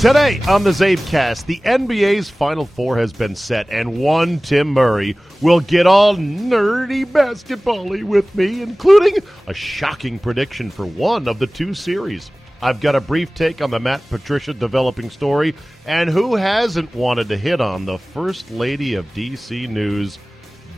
Today on the CzabeCast, the NBA's Final Four has been set, and one Tim Murray will get all nerdy basketball with me, including a shocking prediction for one of the two series. I've got a brief take on the Matt Patricia developing story, and who hasn't wanted to hit on the First Lady of DC News,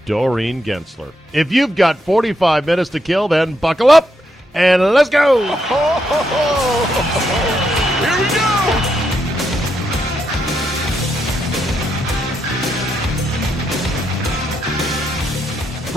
Doreen Gentzler. If you've got 45 minutes to kill, then buckle up and let's go! Here we go!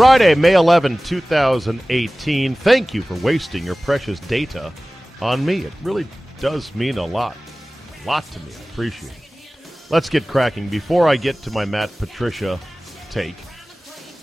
Friday, May 11, 2018. Thank you for wasting your precious data on me. It really does mean a lot. A lot to me. I appreciate it. Let's get cracking. Before I get to my Matt Patricia take,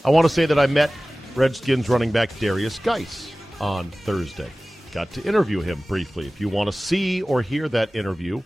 I want to say that I met Redskins running back Derrius Guice on Thursday. Got to interview him briefly. If you want to see or hear that interview,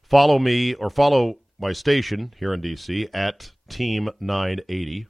follow me or follow my station here in DC at Team 980.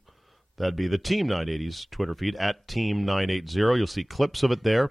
That'd be the Team 980's Twitter feed at Team 980. You'll see clips of it there,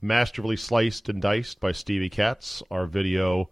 masterfully sliced and diced by Stevie Katz, our video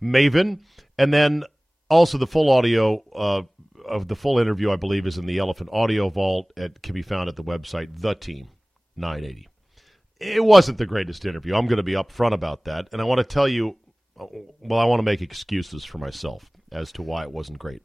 maven. And then also the full audio uh, of the full interview, I believe, is in the Elephant Audio Vault. It can be found at the website, The Team 980. It wasn't the greatest interview. I'm going to be upfront about that. And I want to tell you, well, I want to make excuses for myself as to why it wasn't great.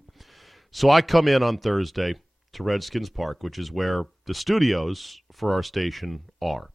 So I come in on Thursday to Redskins Park, which is where the studios for our station are.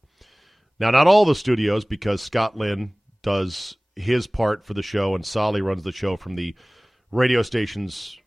Now, not all the studios, because Scott Lynn does his part for the show, and Solly runs the show from the radio station's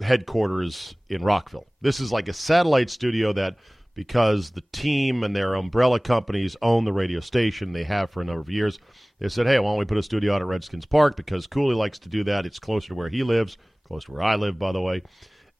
headquarters in Rockville. This is like a satellite studio that, because the team and their umbrella companies own the radio station, they have for a number of years. They said, "Hey, why don't we put a studio out at Redskins Park? Because Cooley likes to do that. It's closer to where he lives, close to where I live, by the way."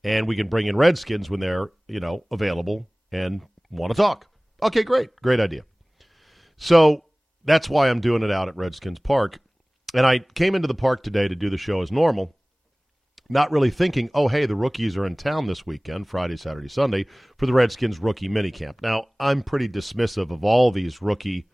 And we can bring in Redskins when they're, you know, available and want to talk. Okay, great. Great idea. So that's why I'm doing it out at Redskins Park. And I came into the park today to do the show as normal, not really thinking, oh, hey, the rookies are in town this weekend, Friday, Saturday, Sunday, for the Redskins rookie minicamp. Now, I'm pretty dismissive of all these rookie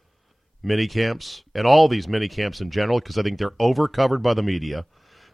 minicamps and all these minicamps in general because I think they're overcovered by the media.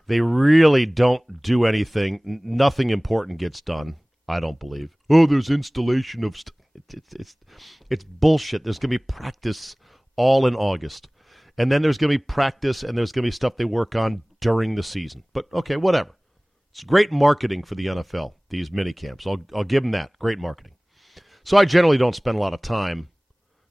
They really don't do anything. Nothing important gets done. I don't believe. Oh, there's installation of. St- it's, it's it's bullshit. There's gonna be practice all in August, and then there's gonna be practice, and there's gonna be stuff they work on during the season. But okay, whatever. It's great marketing for the NFL. These mini camps. I'll I'll give them that. Great marketing. So I generally don't spend a lot of time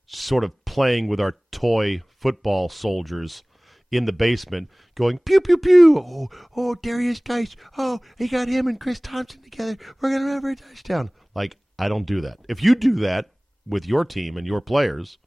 sort of playing with our toy football soldiers in the basement going pew pew pew. Oh, oh, Derrius Guice. Oh, he got him and Chris Thompson together. We're gonna remember a touchdown. Like I don't do that. If you do that with your team and your players,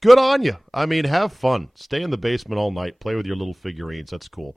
good on you. I mean, have fun. Stay in the basement all night. Play with your little figurines. That's cool.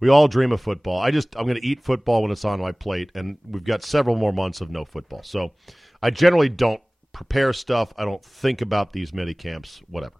We all dream of football. I just I'm going to eat football when it's on my plate, and we've got several more months of no football. So I generally don't prepare stuff. I don't think about these mini camps. Whatever.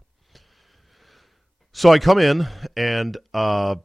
So I come in and uh,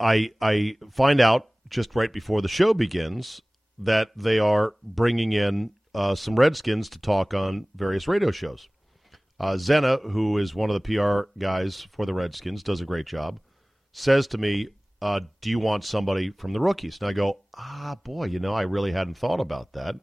I I find out just right before the show begins that they are bringing in uh, some Redskins to talk on various radio shows. Uh, Zena, who is one of the PR guys for the Redskins, does a great job. Says to me, uh, "Do you want somebody from the rookies?" And I go, "Ah, boy, you know, I really hadn't thought about that."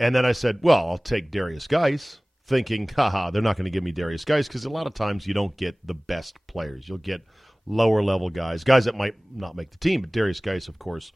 And then I said, "Well, I'll take Derrius Guice." Thinking, haha, they're not going to give me Derrius Guice because a lot of times you don't get the best players. You'll get lower level guys, guys that might not make the team. But Derrius Guice, of course,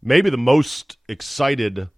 maybe the most excited.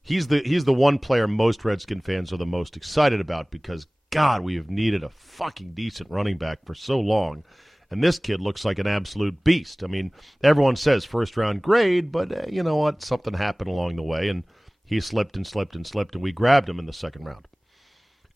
He's the he's the one player most Redskin fans are the most excited about because God, we have needed a fucking decent running back for so long. And this kid looks like an absolute beast. I mean, everyone says first round grade, but uh, you know what? Something happened along the way, and he slipped and slipped and slipped, and we grabbed him in the second round.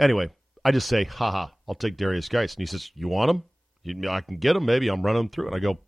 Anyway, I just say, haha, I'll take Derrius Guice. And he says, You want him? I can get him. Maybe I'm running through. And I go,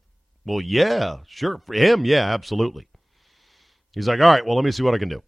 Well, yeah, sure. For him, yeah, absolutely. He's like, All right, well, let me see what I can do.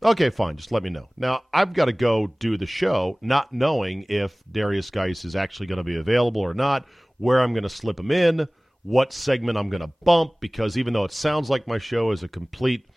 Okay, fine. Just let me know. Now, I've got to go do the show, not knowing if Derrius Guice is actually going to be available or not, where I'm going to slip him in, what segment I'm going to bump, because even though it sounds like my show is a complete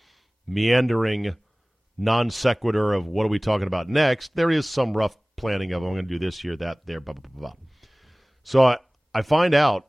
meandering non sequitur of what are we talking about next, there is some rough planning of I'm going to do this here, that, there, blah, blah, blah, blah. So I, I find out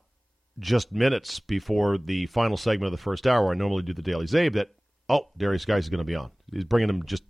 just minutes before the final segment of the first hour, I normally do the Daily Czabe, that, oh, Derrius Guice is going to be on. He's bringing him, just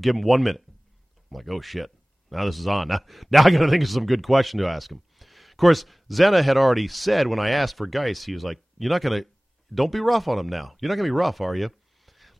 give him one minute. I'm like, oh, shit. Now this is on. Now, now I got to think of some good question to ask him. Of course, Zena had already said when I asked for Guice, he was like, you're not going to, don't be rough on him now. You're not going to be rough, are you?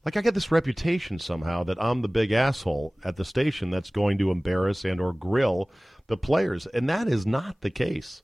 Like I get this reputation somehow that I'm the big asshole at the station that's going to embarrass and or grill the players, and that is not the case.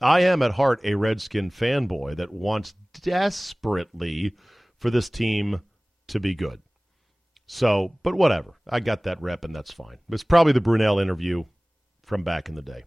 I am at heart a Redskin fanboy that wants desperately for this team to be good. So, but whatever. I got that rep, and that's fine. It's probably the Brunell interview from back in the day.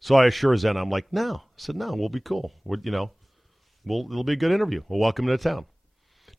So I assure Zen, I'm like, no. I said, no, we'll be cool. We're, you know, we'll, it'll be a good interview. We'll welcome to town.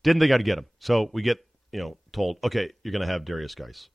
Didn't think I'd get him. So we get, you know, told, okay, you're going to have Derrius Guice.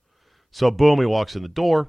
So boom, he walks in the door.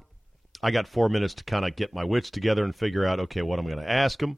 I got four minutes to kind of get my wits together and figure out, okay, what I'm going to ask him.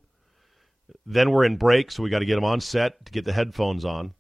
Then we're in break, so we got to get him on set to get the headphones on.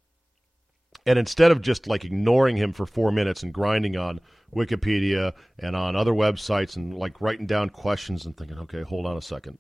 And instead of just like ignoring him for four minutes and grinding on Wikipedia and on other websites and like writing down questions and thinking, okay, hold on a second.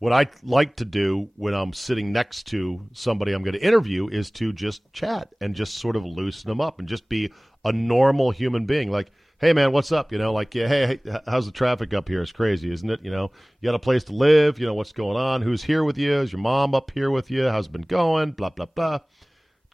What I like to do when I'm sitting next to somebody I'm going to interview is to just chat and just sort of loosen them up and just be a normal human being. Like, hey, man, what's up? You know, like, yeah, hey, hey, how's the traffic up here? It's crazy, isn't it? You know, you got a place to live. You know, what's going on? Who's here with you? Is your mom up here with you? How's it been going? Blah, blah, blah.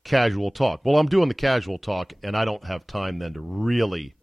Casual talk. Well, I'm doing the casual talk, and I don't have time then to really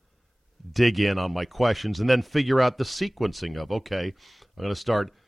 dig in on my questions and then figure out the sequencing of, okay, I'm going to start –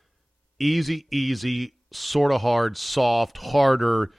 easy, easy, sort of hard, soft, harder,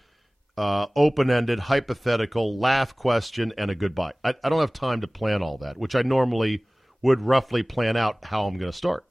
uh, open ended, hypothetical, laugh question, and a goodbye. I, I don't have time to plan all that, which I normally would roughly plan out how I'm going to start.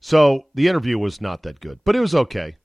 So the interview was not that good, but it was okay.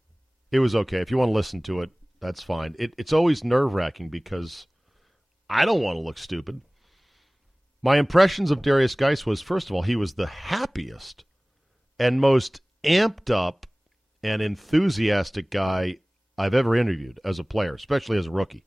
It was okay. If you want to listen to it, that's fine. It, it's always nerve wracking because I don't want to look stupid. My impressions of Derrius Guice was, first of all, he was the happiest and most amped up and enthusiastic guy I've ever interviewed as a player, especially as a rookie.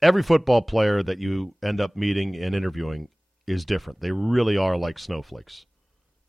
Every football player that you end up meeting and interviewing is different. They really are like snowflakes.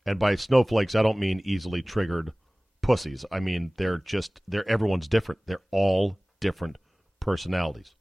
And by snowflakes, I don't mean easily triggered pussies. I mean they're just they're everyone's different. They're all different personalities.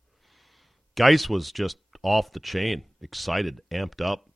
Guice was just off the chain, excited, amped up,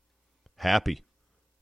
happy,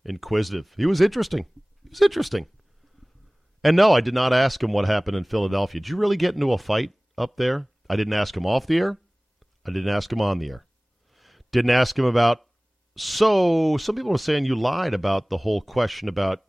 inquisitive. He was interesting. He was interesting. And no, I did not ask him what happened in Philadelphia. Did you really get into a fight up there? I didn't ask him off the air. I didn't ask him on the air. Didn't ask him about. So some people were saying you lied about the whole question about,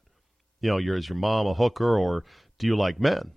you know, your is your mom a hooker or do you like men?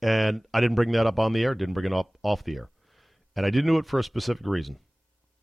And I didn't bring that up on the air. Didn't bring it up off the air, and I didn't do it for a specific reason,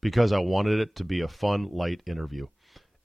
because I wanted it to be a fun, light interview.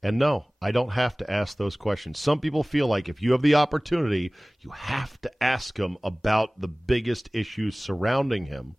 And no, I don't have to ask those questions. Some people feel like if you have the opportunity, you have to ask him about the biggest issues surrounding him.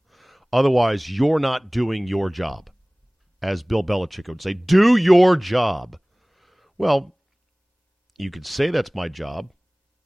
Otherwise, you're not doing your job. As Bill Belichick would say, do your job. Well, you could say that's my job,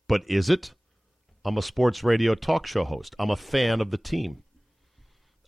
but is it? I'm a sports radio talk show host. I'm a fan of the team.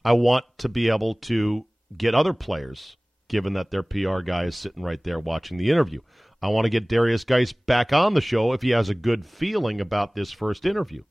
I want to be able to get other players given that their PR guy is sitting right there watching the interview. I want to get Derrius Guice back on the show if he has a good feeling about this first interview.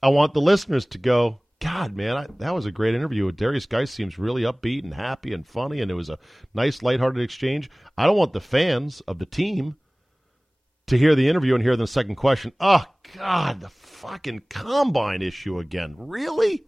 I want the listeners to go, God, man, I, that was a great interview. Derrius Guice seems really upbeat and happy and funny, and it was a nice, lighthearted exchange. I don't want the fans of the team to hear the interview and hear the second question. Oh, God, the fucking combine issue again. Really?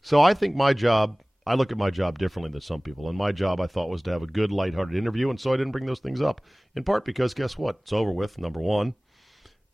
So I think my job, I look at my job differently than some people. And my job, I thought, was to have a good, lighthearted interview. And so I didn't bring those things up. In part because, guess what? It's over with, number one.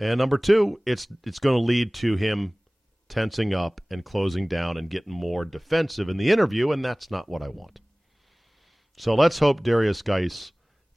And number two, it's it's going to lead to him tensing up and closing down and getting more defensive in the interview, and that's not what I want. So let's hope Derrius Guice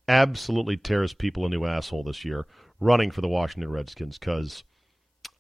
absolutely tears people a new asshole this year running for the Washington Redskins because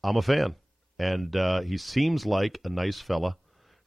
I'm a fan. And uh, he seems like a nice fella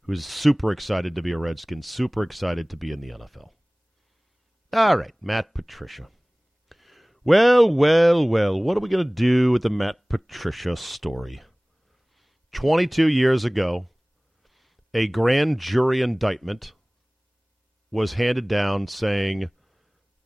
who's super excited to be a Redskin, super excited to be in the NFL. All right, Matt Patricia. Well, well, well, what are we going to do with the Matt Patricia story? 22 years ago, a grand jury indictment was handed down saying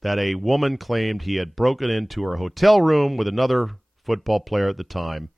that a woman claimed he had broken into her hotel room with another football player at the time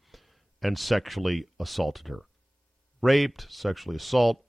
and sexually assaulted her. Raped, sexually assault.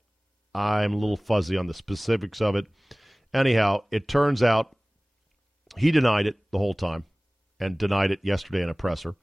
I'm a little fuzzy on the specifics of it. Anyhow, it turns out he denied it the whole time and denied it yesterday in a presser.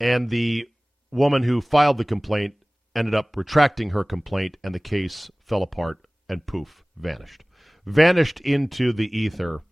And the woman who filed the complaint ended up retracting her complaint, and the case fell apart and poof, vanished. Vanished into the ether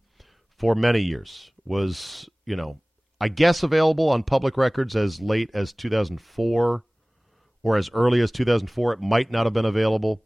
for many years. Was, you know, I guess available on public records as late as 2004 or as early as 2004. It might not have been available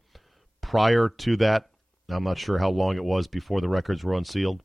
prior to that. I'm not sure how long it was before the records were unsealed.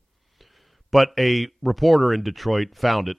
But a reporter in Detroit found it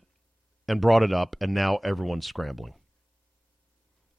and brought it up, and now everyone's scrambling.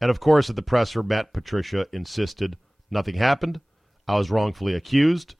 And of course, at the presser, Matt Patricia insisted nothing happened. I was wrongfully accused,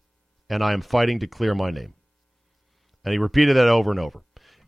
and I am fighting to clear my name. And he repeated that over and over.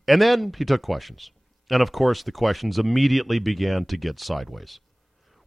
And then he took questions. And of course, the questions immediately began to get sideways,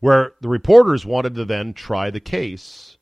where the reporters wanted to then try the case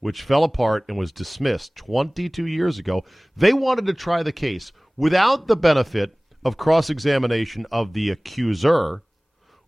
which fell apart and was dismissed 22 years ago, they wanted to try the case without the benefit of cross examination of the accuser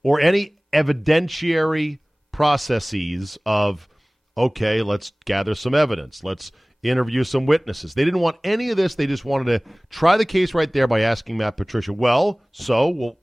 or any evidentiary processes of, okay, let's gather some evidence. Let's interview some witnesses. They didn't want any of this. They just wanted to try the case right there by asking Matt Patricia, well, so, well,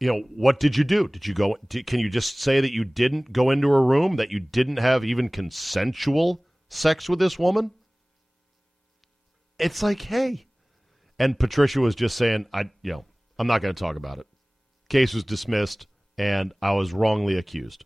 you know, what did you do? Did you go? Did, can you just say that you didn't go into a room, that you didn't have even consensual sex with this woman? It's like, hey. And Patricia was just saying, I, you know, I'm not going to talk about it. Case was dismissed, and I was wrongly accused.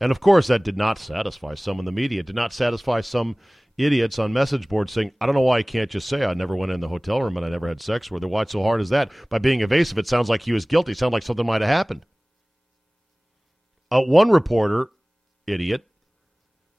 And of course, that did not satisfy some in the media. It did not satisfy some idiots on message boards saying, I don't know why I can't just say I never went in the hotel room and I never had sex with her. Why so hard is that? By being evasive, it sounds like he was guilty. It sounds like something might have happened. Uh, one reporter, idiot,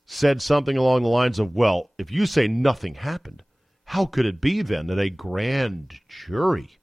said something along the lines of, Well, if you say nothing happened, how could it be then that a grand jury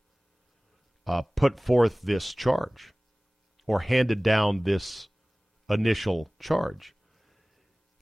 uh, put forth this charge or handed down this initial charge?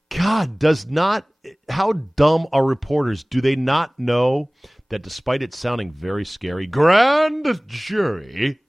God, does not, how dumb are reporters? Do they not know that despite it sounding very scary, grand jury,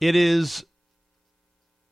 it is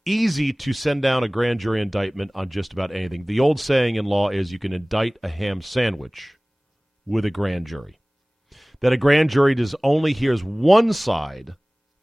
easy to send down a grand jury indictment on just about anything. The old saying in law is you can indict a ham sandwich with a grand jury. That a grand jury does only hears one side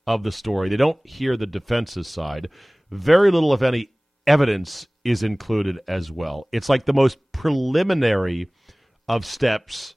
of the story. They don't hear the defense's side. Very little, if any, evidence is included as well. It's like the most preliminary of steps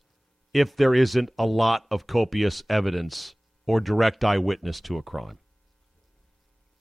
if there isn't a lot of copious evidence or direct eyewitness to a crime.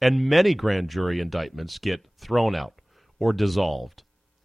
And many grand jury indictments get thrown out or dissolved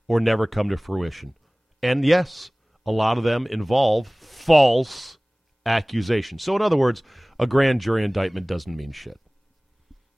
or never come to fruition. And yes, a lot of them involve false accusations. So, in other words, a grand jury indictment doesn't mean shit.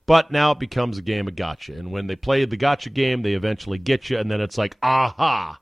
But now it becomes a game of gotcha. And when they play the gotcha game, they eventually get you, and then it's like, aha.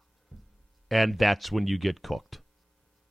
And that's when you get cooked.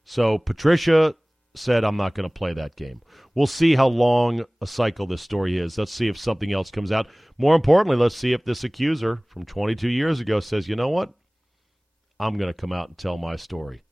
So Patricia said, I'm not going to play that game. We'll see how long a cycle this story is. Let's see if something else comes out. More importantly, let's see if this accuser from 22 years ago says, you know what? I'm going to come out and tell my story.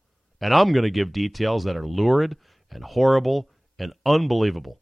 And I'm going to give details that are lurid and horrible and unbelievable.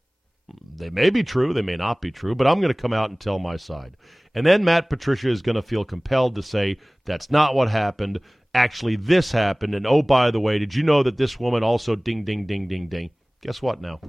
They may be true, they may not be true, but I'm going to come out and tell my side. And then Matt Patricia is going to feel compelled to say, that's not what happened. Actually, this happened. And oh, by the way, did you know that this woman also ding, ding, ding, ding, ding? Guess what now?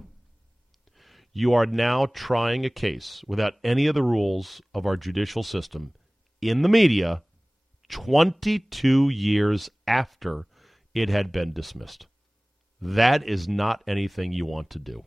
You are now trying a case without any of the rules of our judicial system in the media 22 years after it had been dismissed. That is not anything you want to do.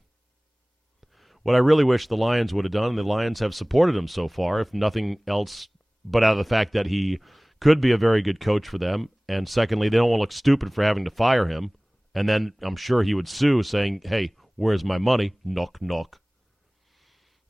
What I really wish the Lions would have done, and the Lions have supported him so far, if nothing else but out of the fact that he could be a very good coach for them. And secondly, they don't want to look stupid for having to fire him. And then I'm sure he would sue saying, hey, where's my money? Knock, knock.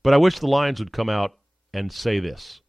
But I wish the Lions would come out and say this.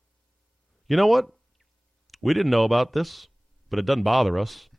You know what? We didn't know about this, but it doesn't bother us.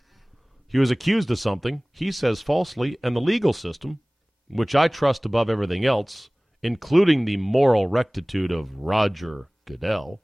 He was accused of something, he says falsely, and the legal system, which I trust above everything else, including the moral rectitude of Roger Goodell,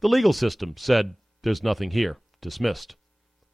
the legal system said there's nothing here, dismissed.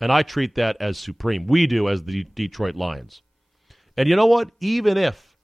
And I treat that as supreme. We do as the Detroit Lions. And you know what? Even if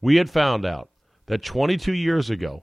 we had found out that 22 years ago,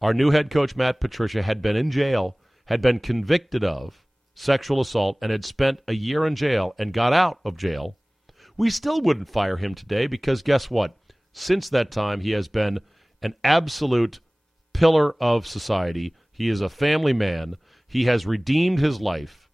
our new head coach, Matt Patricia, had been in jail, had been convicted of sexual assault, and had spent a year in jail and got out of jail, we still wouldn't fire him today because guess what? Since that time, he has been an absolute pillar of society. He is a family man. He has redeemed his life,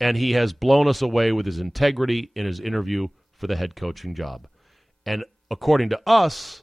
and he has blown us away with his integrity in his interview for the head coaching job. And according to us,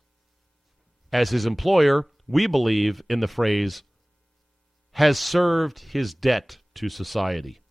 as his employer, we believe in the phrase, has served his debt to society.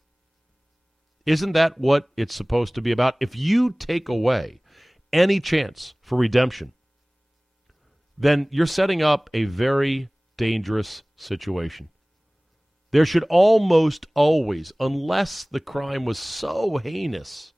Isn't that what it's supposed to be about? If you take away any chance for redemption, then you're setting up a very dangerous situation. There should almost always, unless the crime was so heinous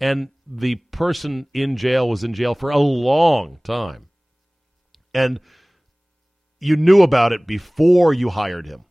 and the person in jail was in jail for a long time, and you knew about it before you hired him.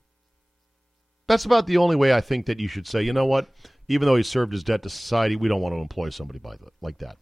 That's about the only way I think that you should say, you know what? Even though he served his debt to society, we don't want to employ somebody by the, like that.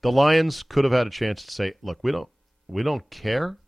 The Lions could have had a chance to say, look, we don't we don't care.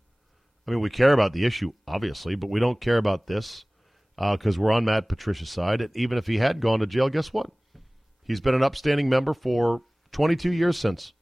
I mean, we care about the issue, obviously, but we don't care about this because uh, we're on Matt Patricia's side. And even if he had gone to jail, guess what? He's been an upstanding member for 22 years since.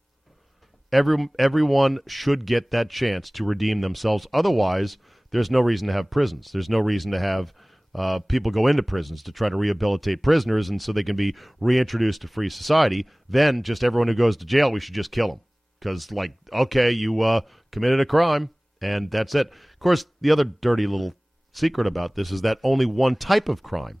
Every, everyone should get that chance to redeem themselves. Otherwise, there's no reason to have prisons. There's no reason to have uh, people go into prisons to try to rehabilitate prisoners and so they can be reintroduced to free society. Then just everyone who goes to jail, we should just kill them. Because, like, okay, you uh, committed a crime, and that's it. Of course, the other dirty little secret about this is that only one type of crime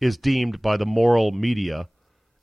is deemed by the moral media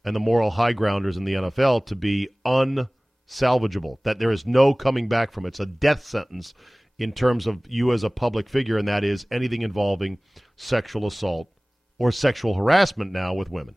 and the moral high grounders in the NFL to be unsalvageable, that there is no coming back from it. It's a death sentence in terms of you as a public figure, and that is anything involving sexual assault or sexual harassment now with women.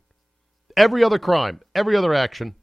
Every other crime, every other action,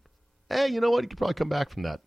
hey, you know what? You could probably come back from that.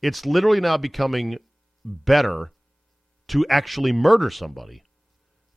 It's literally now becoming better to actually murder somebody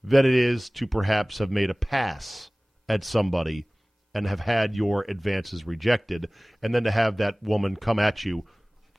than it is to perhaps have made a pass at somebody and have had your advances rejected, and then to have that woman come at you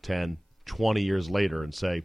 10, 20 years later and say,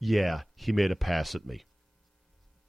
Yeah, he made a pass at me.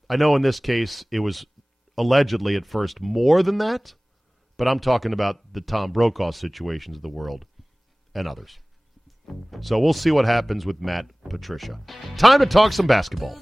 I know in this case it was allegedly at first more than that, but I'm talking about the Tom Brokaw situations of the world and others. So we'll see what happens with Matt Patricia. Time to talk some basketball.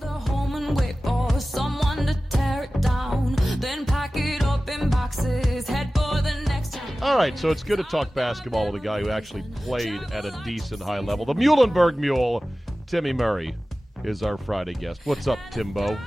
All right, so it's good to talk basketball with a guy who actually played at a decent high level. The Muhlenberg Mule, Timmy Murray, is our Friday guest. What's up, Timbo?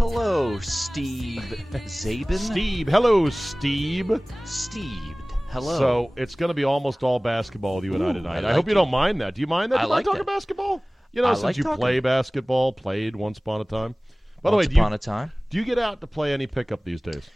Hello, Steve Czaban. Steve. Hello, Steve. Steve. Hello. So it's going to be almost all basketball with you and I tonight. I, like hope you don't mind that. Do you mind that? I Do you like mind talking it. basketball? You know, I since like you talking. play basketball, played once upon a time. By the way, do you, upon a time. do you get out to play any pickup these days?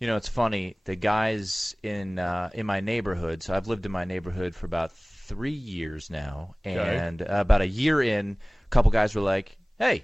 You know, it's funny. The guys in uh, in my neighborhood. So I've lived in my neighborhood for about three years now, and uh, about a year in, a couple guys were like, "Hey,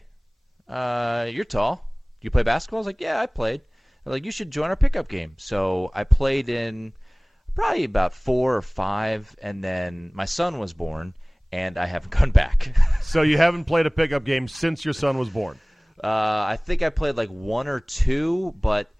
uh, you're tall. You play basketball?" I was like, "Yeah, I played." They're like, "You should join our pickup game." So I played in probably about four or five, and then my son was born, and I haven't gone back. So you haven't played a pickup game since your son was born. Uh, I think I played like one or two, but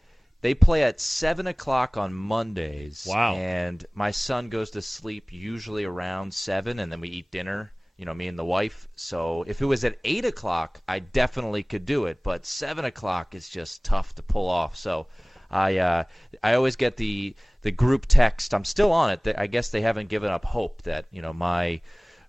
they play at seven o'clock on Mondays. Wow. And my son goes to sleep usually around seven, and then we eat dinner. You know, me and the wife. So if it was at eight o'clock, I definitely could do it. But seven o'clock is just tough to pull off. So I uh, I always get the the group text. I'm still on it. I guess they haven't given up hope that you know my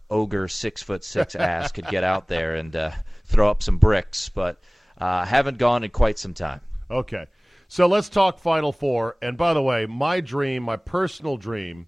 ogre six foot six ass could get out there and uh, throw up some bricks, but uh, haven't gone in quite some time. Okay, so let's talk Final Four. And by the way, my dream, my personal dream,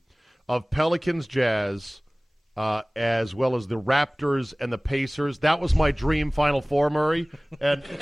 of Pelicans Jazz. Uh, as well as the Raptors and the Pacers. That was my dream Final Four, Murray, and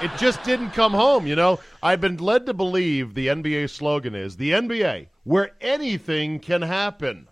it just didn't come home. You know, I've been led to believe the NBA slogan is the NBA, where anything can happen.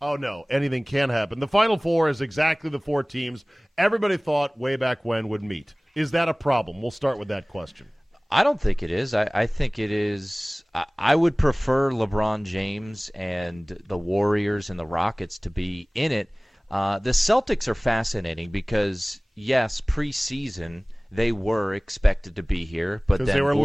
Oh no, anything can happen. The Final Four is exactly the four teams everybody thought way back when would meet. Is that a problem? We'll start with that question. I don't think it is. I, I think it is. I, I, would prefer LeBron James and the Warriors and the Rockets to be in it. Uh, the Celtics are fascinating because, yes, preseason they were expected to be here, but then they were Gordon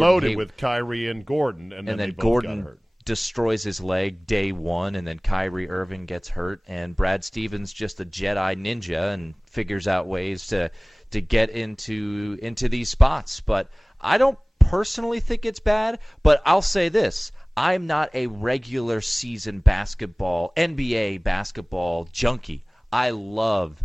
loaded with Kyrie and Gordon, and, and then, then Gordon destroys his leg day one, and then Kyrie Irving gets hurt, and Brad Stevens just a Jedi ninja and figures out ways to to get into into these spots. But I don't personally think it's bad. But I'll say this: I'm not a regular season basketball NBA basketball junkie. I love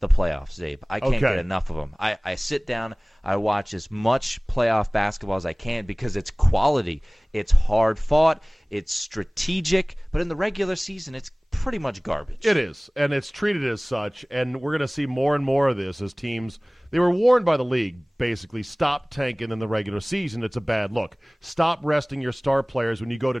the playoffs, Czabe. I can't okay. get enough of them. I, I sit down, I watch as much playoff basketball as I can because it's quality. It's hard fought, it's strategic, but in the regular season, it's pretty much garbage. It is, and it's treated as such, and we're going to see more and more of this as teams. They were warned by the league, basically, stop tanking in the regular season. It's a bad look. Stop resting your star players when you go to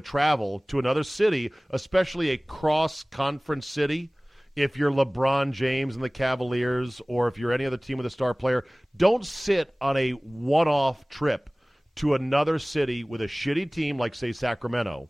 travel to another city, especially a cross conference city if you're LeBron James and the Cavaliers or if you're any other team with a star player, don't sit on a one off trip to another city with a shitty team like, say, Sacramento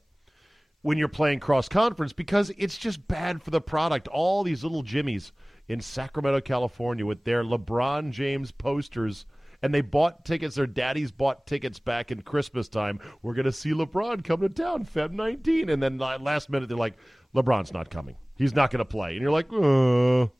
when you're playing cross conference because it's just bad for the product. All these little Jimmies in Sacramento, California with their LeBron James posters. And they bought tickets. Their daddies bought tickets back in Christmas time. We're going to see LeBron come to town, Feb 19. And then last minute, they're like, LeBron's not coming. He's not going to play. And you're like, uh.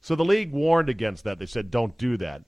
So the league warned against that. They said, don't do that.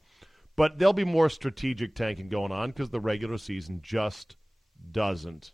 But there'll be more strategic tanking going on because the regular season just doesn't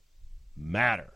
matter.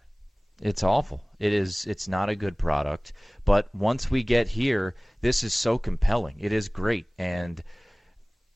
It's awful. It is. It's not a good product. But once we get here, this is so compelling. It is great, and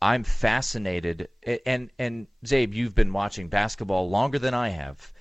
I'm fascinated. And and Czabe, you've been watching basketball longer than I have.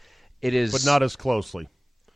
It is, but not as closely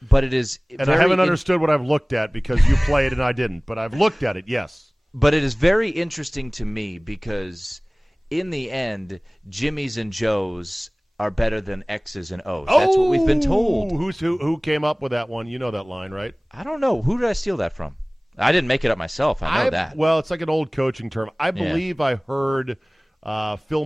but it is. And I haven't understood in, what I've looked at because you played and I didn't, but I've looked at it. Yes. But it is very interesting to me because, in the end, Jimmy's and Joe's are better than X's and O's. Oh, That's what we've been told. Who's who? Who came up with that one? You know that line, right? I don't know. Who did I steal that from? I didn't make it up myself. I know I, that. Well, it's like an old coaching term. I believe yeah. I heard uh, Phil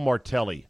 Martelli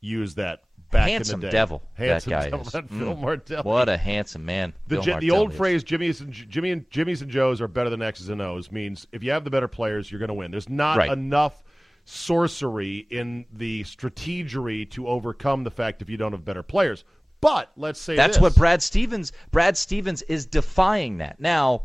use that back handsome in the day. devil. Handsome that guy devil. That Phil Mm. Martelli. What a handsome man. The, the old is. phrase "Jimmy's and Jimmy and Jimmy's and Joes are better than X's and O's" means if you have the better players, you're going to win. There's not Right. enough sorcery in the strategery to overcome the fact if you don't have better players. But let's say That's this. what Brad Stevens. Brad Stevens is defying that now.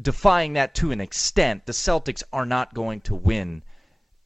Defying that to an extent, the Celtics are not going to win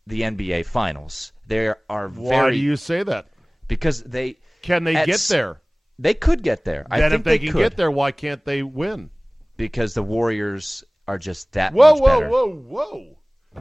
the NBA Finals. There are Why very do you say that? because they Can they get there? they could get there. I then think if they, can could get there, why can't they win? because the Warriors are just that Whoa, whoa, better. whoa, whoa!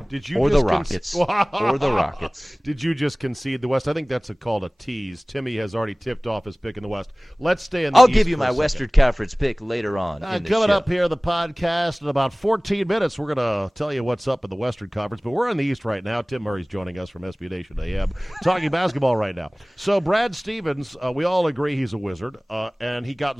Did you Or just the con- Rockets. Or the Rockets. Did you just concede the West? I think that's a, called a tease. Timmy has already tipped off his pick in the West. Let's stay in. the I'll East give you my. Western Conference pick later on. Uh, in coming show. up here, on the podcast in about 14 minutes. We're going to tell you what's up in the Western Conference, but we're in the East right now. Tim Murray's joining us from SB Nation AM, talking basketball right now. So, Brad Stevens, uh, we all agree he's a wizard, uh, and he got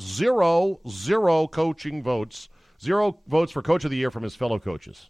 zero, zero coaching votes, zero votes for Coach of the Year from his fellow coaches.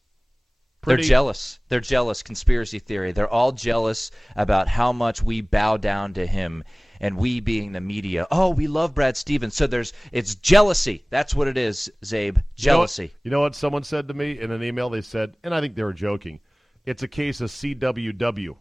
They're jealous. They're jealous. Conspiracy theory. They're all jealous about how much we bow down to him, and we being the media. Oh, we love Brad Stevens. So there's it's jealousy. That's what it is, Czabe. You know what- Jealousy. You know what someone said to me in an email? They said, and I think they were joking, it's a case of CWW.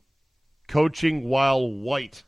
coaching while white.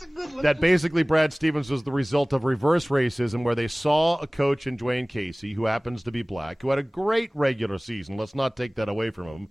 Yeah, that's a good one. That basically Brad Stevens was the result of reverse racism, where they saw a coach in Dwane Casey, who happens to be black, who had a great regular season. Let's not take that away from him.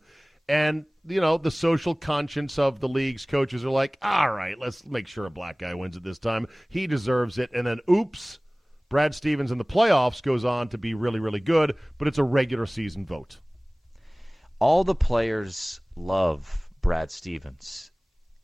And, you know, the social conscience of the league's coaches are like, all right, let's make sure a black guy wins it this time. He deserves it. And then, oops, Brad Stevens in the playoffs goes on to be really, really good, but it's a regular season vote. All the players love Brad Stevens.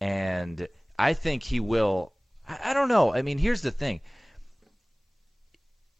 And I think he will. I, I don't know. I mean, here's the thing.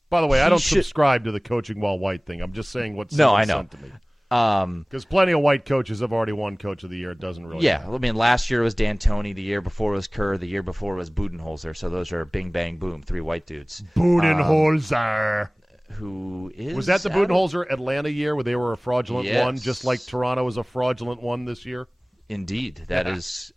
By the way, I don't should- subscribe to the coaching while white thing. I'm just saying what's No, I know. sent to me. Um, Because plenty of white coaches have already won Coach of the Year. It doesn't really. yeah, I mean, last year was D'Antoni. The year before was Kerr. The year before was Budenholzer. So those are bing, bang, boom, three white dudes. Budenholzer. Who is was that the Budenholzer Atlanta year where they were a fraudulent one, just like Toronto was a fraudulent one this year? Indeed, that is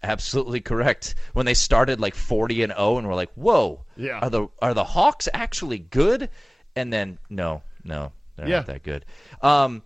absolutely correct. When they started like forty and zero, and we're like, "Whoa, Yeah. are the are the Hawks actually good?" And then no, no, they're Yeah. not that good. Um,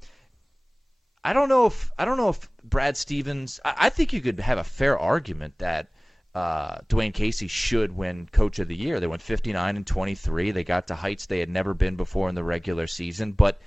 I don't know if I don't know if Brad Stevens. I, I think you could have a fair argument that uh, Dwane Casey should win Coach of the Year. They went fifty nine and twenty three. They got to heights they had never been before in the regular season, but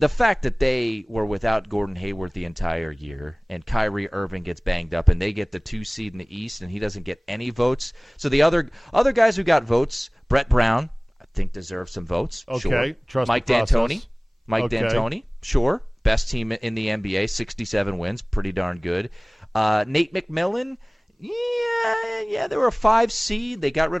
the fact that they were without Gordon Hayward the entire year and Kyrie Irving gets banged up and they get the two seed in the East and he doesn't get any votes. So the other other guys who got votes, Brett Brown, I think deserves some votes. Okay, sure. trust Mike. D'Antoni, Mike Okay. D'Antoni, sure. Best team in the NBA, 67 wins, pretty darn good. Uh, Nate McMillan, yeah, yeah, they were a five seed. They got rid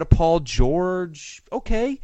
of Paul George. Okay.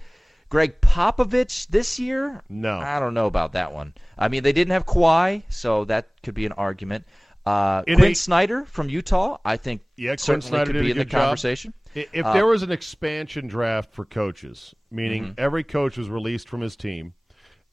Gregg Popovich this year? No. I don't know about that one. I mean, they didn't have Kawhi, so that could be an argument. Uh, Quinn ain't- Snyder from Utah, I think Yeah, Quinn certainly Snyder could be in the job. conversation. If Uh, there was an expansion draft for coaches, meaning Mm-hmm. every coach was released from his team,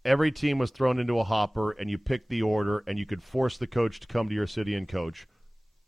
every team was thrown into a hopper, and you picked the order, and you could force the coach to come to your city and coach,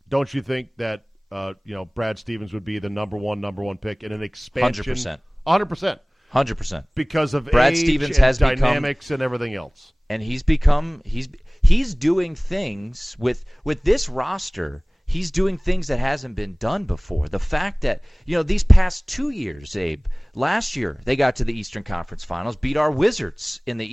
don't you think that uh, you know Brad Stevens would be the number one, number one pick in an expansion? 100%. hundred percent, 100%. because of Brad Stevens and has become- dynamics and everything else. and he's become he's he's doing things with with this roster he's doing things that hasn't been done before the fact that you know these past two years Czabe last year they got to the eastern conference finals beat our wizards in the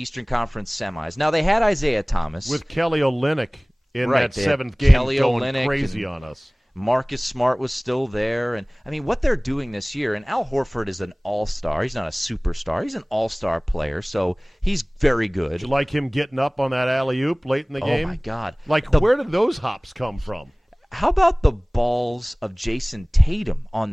eastern conference semis now they had isaiah thomas With Kelly Olynyk in Right, that seventh game Kelly going Olynyk crazy and- on us. Marcus Smart was still there, and I mean what they're doing this year. And Al Horford is an all-star. He's not a superstar. He's an all-star player, so he's very good. Did you like him getting up on that alley oop late in the Oh, game? Oh, my God. Like, The- where did those hops come from? How about the balls of Jayson Tatum on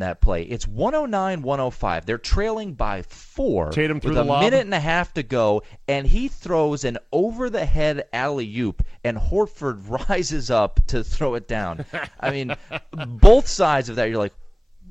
that play? It's 109 105. They're trailing by four Tatum threw with a lob? minute and a half to go, and he throws an over the head alley oop, and Horford rises up to throw it down. I mean, both sides of that, you're like,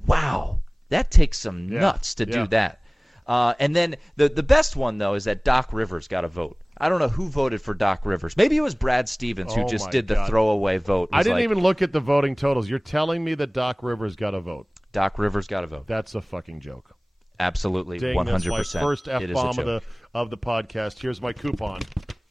wow, that takes some Yeah, nuts to yeah. do that. Uh, and then the the best one though is that Doc Rivers got a vote. I don't know who voted for Doc Rivers. Maybe it was Brad Stevens who Oh, just did the God. throwaway vote. I didn't like, even look at the voting totals. You're telling me that Doc Rivers got a vote. Doc Rivers got a vote. That's a fucking joke. Absolutely, one hundred percent. first F It is a bomb of the of the podcast. Here's my coupon.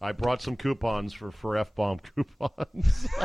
I brought some coupons for, for F bomb coupons.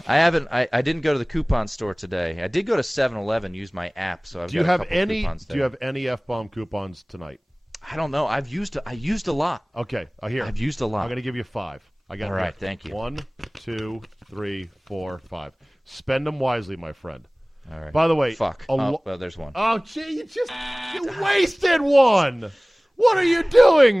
I haven't. I, I didn't go to the coupon store today. I did go to 7-Eleven, use my app. So I've do you have any do you have any F bomb coupons tonight? I don't know. I've used. I used a lot. Okay, I hear. I've used a lot. I'm going to give you five. I got All right, thank you. One, two, three, four, five. Spend them wisely, my friend. All right. By the way, fuck. a oh, well, there's one. Oh, gee, you just you wasted one. What are you doing,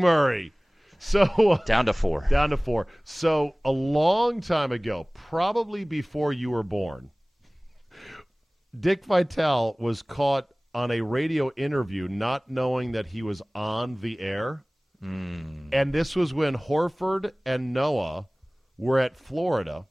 Murray? So uh, Down to four. down to four. So a long time ago, probably before you were born, Dick Vitale was caught on a radio interview not knowing that he was on the air. Hmm. And this was when Horford and Noah were at Florida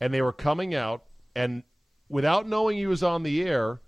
and they were coming out and without knowing he was on the air,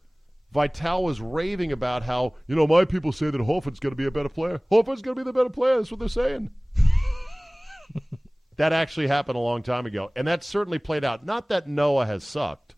Vitale was raving about how, you know, my people say that Horford's going to be a better player. Horford's going to be the better player. That's what they're saying. that actually happened a long time ago. And that certainly played out. Not that Noah has sucked,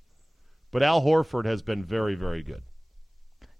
but Al Horford has been very, very good.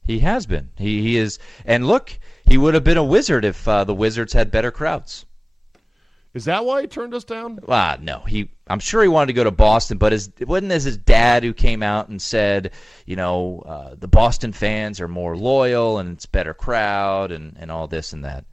He has been. He he is. And look, he would have been a wizard if uh, the Wizards had better crowds. Is that why he turned us down? Ah, no. He, I'm sure he wanted to go to Boston, but his, it wasn't as his dad who came out and said, you know, uh, the Boston fans are more loyal and it's better crowd and, and all this and that.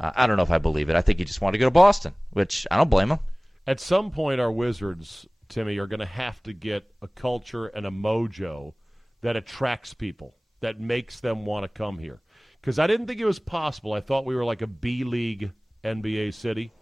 Uh, I don't know if I believe it. I think he just wanted to go to Boston, which I don't blame him. At some point, our Wizards, Timmy, are going to have to get a culture and a mojo that attracts people, that makes them want to come here. Because I didn't think it was possible. I thought we were like a B League NBA city.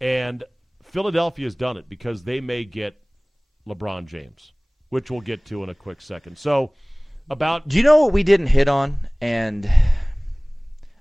And Philadelphia has done it because they may get LeBron James, which we'll get to in a quick second. So, about. Do you know what we didn't hit on? And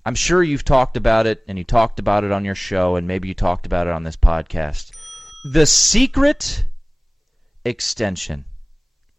I'm sure you've talked about it, and you talked about it on your show, and maybe you talked about it on this podcast. The secret extension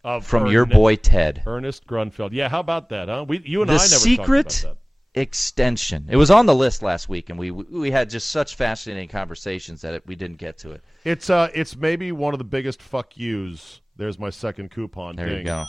Of from Ern- your boy Ted. Ernest Grunfeld. Yeah, how about that, huh? We, you and The I never secret talked about that. extension. It was on the list last week, and we we had just such fascinating conversations that it, we didn't get to it. It's uh, it's maybe one of the biggest fuck yous. There's my second coupon. There ding. you go.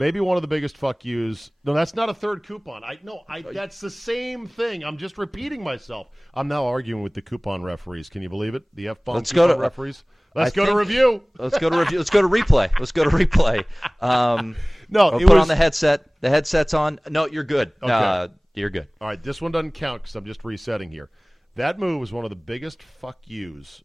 Maybe one of the biggest fuck yous. No, that's not a third coupon. I no, I that's the same thing. I'm just repeating myself. I'm now arguing with the coupon referees. Can you believe it? The F bomb Let's go to- referees. Let's I go to review. Let's go to review. Let's go to replay. Let's go to replay. Um, No, put was- on the headset. The headset's on. No, you're good. Okay. Uh, you're good. All right, this one doesn't count because I'm just resetting here. That move was one of the biggest fuck yous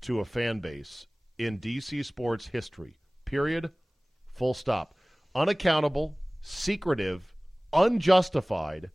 to a fan base in DC sports history. Period. Full stop. Unaccountable, secretive, unjustified.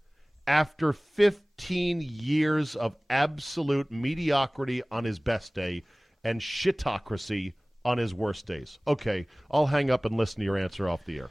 After 15 years of absolute mediocrity on his best day and shitocracy on his worst days. Okay, I'll hang up and listen to your answer off the air.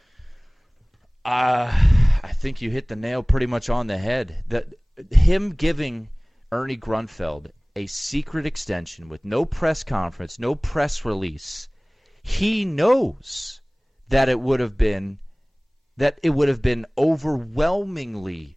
Uh, I think you hit the nail pretty much on the head. That him giving Ernie Grunfeld a secret extension with no press conference, no press release. He knows that it would have been that it would have been overwhelmingly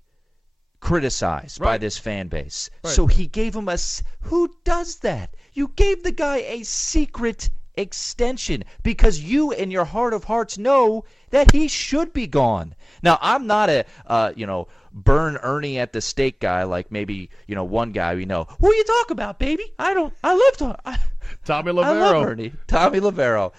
criticized by this fan base. So he gave him a who does that? You gave the guy a secret extension because you in your heart of hearts know that he should be gone. Now, I'm not a uh, you know, burn Ernie at the stake guy like maybe, you know, one guy we know. Who are you talk about, baby? I don't I love to I, Tommy I love Ernie. Tommy Lavero.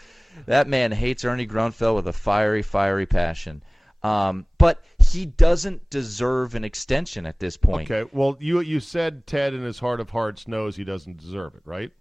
That man hates Ernie Grunfeld with a fiery, fiery passion. Um, but he doesn't deserve an extension at this point. Okay, well, you you said Ted in his heart of hearts knows he doesn't deserve it, right?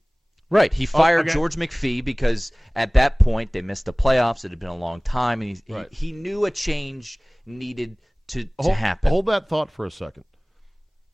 Right. He fired okay. George McPhee because at that point they missed the playoffs. It had been a long time, and he, Right. he, he knew a change needed to, to hold, happen. Hold that thought for a second.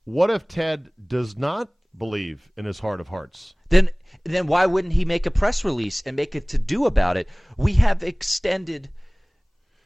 What if Ted does not believe in his heart of hearts? Then, then why wouldn't he make a press release and make a to do about it? We have extended.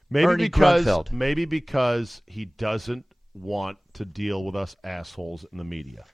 Maybe Ernie because Grunfeld. maybe because he doesn't want to deal with us assholes in the media,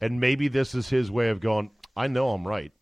and maybe this is his way of going. I know I'm right,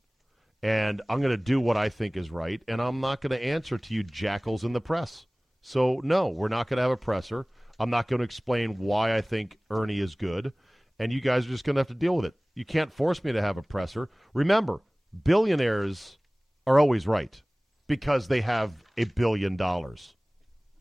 and I'm going to do what I think is right, and I'm not going to answer to you jackals in the press. So no, we're not going to have a presser. I'm not going to explain why I think Ernie is good, and you guys are just going to have to deal with it. You can't force me to have a presser. Remember, billionaires are always right because they have a billion dollars.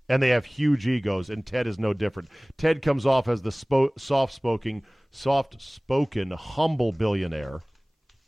And they have huge egos and ted is no different. Ted comes off as the spo- soft-spoken soft-spoken humble billionaire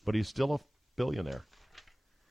but he's still a billionaire.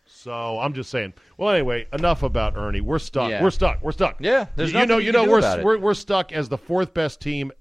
So i'm just saying. Well anyway enough about ernie. We're stuck. Yeah. we're stuck. We're stuck. Yeah, there's you, you know you you know we're, we're we're stuck as the fourth best team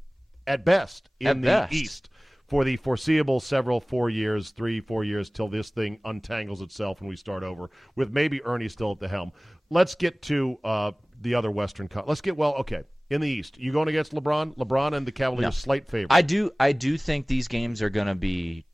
at best in At the best. east for the foreseeable several four years, three, four years till this thing untangles itself and we start over with maybe Ernie still at the helm. Let's get to uh, the other Western. Co- Let's get well. Okay, in the East, you going against LeBron? LeBron and the Cavaliers No. slight favorite. I do. I do think these games are going to be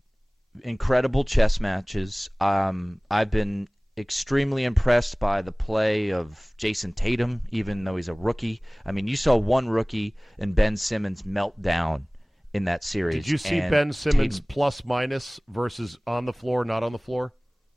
incredible chess matches. Um, I've been extremely impressed by the play of Jayson Tatum, even though he's a rookie. I mean, you saw one rookie and Ben Simmons melt down in that series. Did you see and Ben Simmons Tatum- plus minus versus on the floor, not on the floor?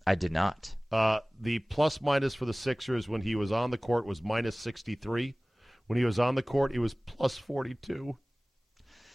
I did not. Uh, the plus minus for the Sixers when he was on the court was minus 63. When he was on the court, it was plus 42.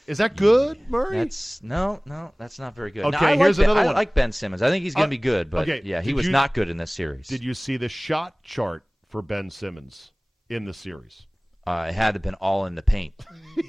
Is that good, Murray? That's no, no, that's not very good. Okay, No, I like here's Ben- another I like Ben Simmons. I think he's going Uh, to be good, but okay, yeah, he did was you- not good in this series. Did you see the shot chart for Ben Simmons in the series? Uh, it had to have been all in the paint.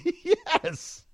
Yes.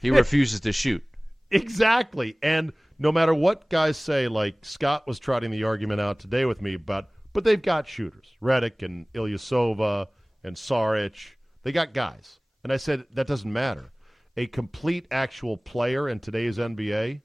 He refuses to shoot. Exactly. And no matter what guys say, like Scott was trotting the argument out today with me about, but they've got shooters, Redick and Ilyasova and Saric. They got guys. And I said, that doesn't matter. A complete actual player in today's NBA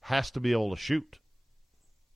has to be able to shoot.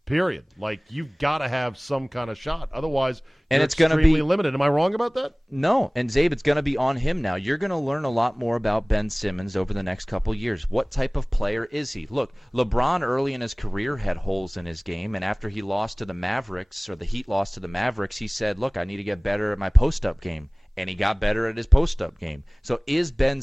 Period. Like you've got to have some kind of shot, otherwise, and it's going to be limited. Am I wrong about that? No, and Czabe, it's going to be on him now. You're going to learn a lot more about Ben Simmons over the next couple years. What type of player is he? Look, LeBron early in his career had holes in his game, and after he lost to the Mavericks or the Heat lost to the Mavericks, he said, "Look, I need to get better at my post-up game." and he got better at his post up game. So is Ben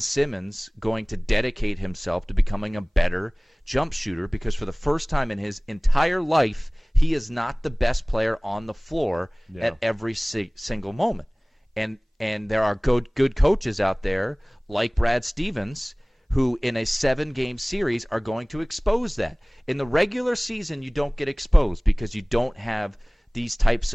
Simmons going to dedicate himself to becoming a better jump shooter because for the first time in his entire life, he is not the best player on the floor yeah. at every si- single moment. And and there are good good coaches out there like Brad Stevens who in a 7 game series are going to expose that. In the regular season you don't get exposed because you don't have these types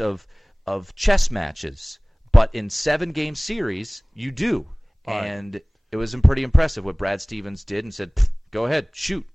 of of chess matches. But in 7 game series you do. and it was pretty impressive what Brad Stevens did and said, "Go ahead, shoot."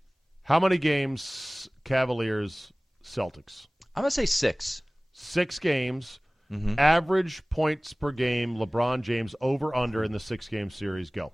How many games Cavaliers Celtics? I'm gonna say six. Six games. Mm-hmm. Average points per game. LeBron James over under in the six game series. Go.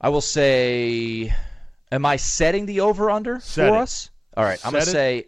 I will say. Am I setting the over under for it. us? All right. Set I'm gonna it. say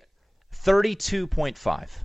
thirty-two point five.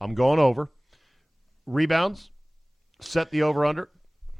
I'm going over. Rebounds. Set the over under.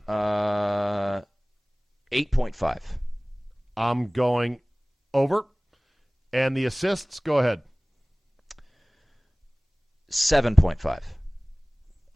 Uh, eight point five. I'm going over. And the assists, go ahead. 7.5.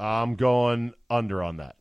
I'm going under on that.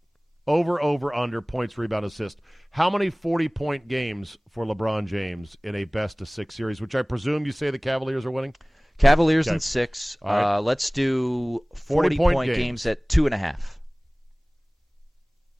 Over, over, under points, rebound, assist. How many 40 point games for LeBron James in a best of six series, which I presume you say the Cavaliers are winning? Cavaliers okay. in six. Right. Uh, let's do 40, 40 point, point games. games. at two and a half.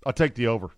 I'll take the over.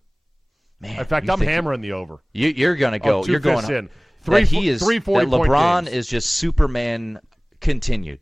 Man, in fact, I'm hammering the over. You, are going to go. Oh, you're going in. Three, that he is three that LeBron is just Superman continued.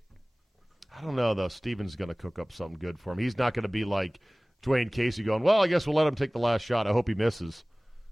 I don't know though. Steven's going to cook up something good for him. He's not going to be like Dwane Casey going, "Well, I guess we'll let him take the last shot. I hope he misses."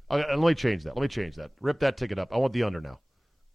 Uh, let me change that. Let me change that. Rip that ticket up. I want the under now.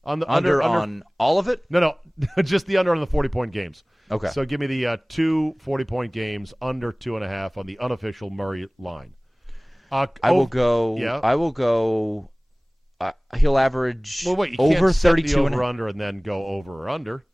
On the under, under on under, all of it? No, no, just the under on the forty point games. Okay. So give me the uh, two 40 point games under two and a half on the unofficial Murray line. Uh, I will go. Yeah. I will go uh, he'll average well, wait, you over can't 32 over and under and then go over or under.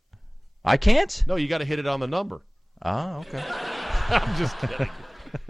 I can't? No, you got to hit it on the number. Oh, okay. I'm just kidding.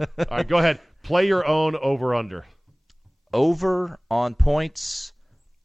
All right, go ahead. Play your own over under. Over on points,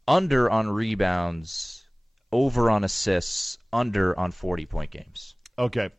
under on rebounds, over on assists, under on 40 point games. Okay.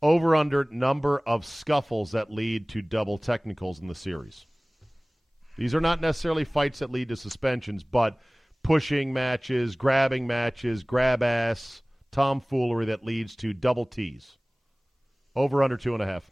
Over under number of scuffles that lead to double technicals in the series. These are not necessarily fights that lead to suspensions, but pushing matches, grabbing matches, grab ass, tomfoolery that leads to double T's. Over under two and a half.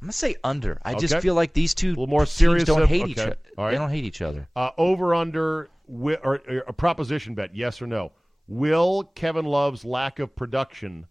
I'm gonna say under. I okay. just feel like these two a more serious don't of, hate okay. each other. Right. They don't hate each other. Uh, over under or, or a proposition bet, yes or no. Will Kevin Love's lack of production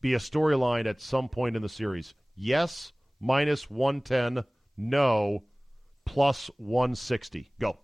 be a storyline at some point in the series? Yes, minus one ten no, plus 160. Go.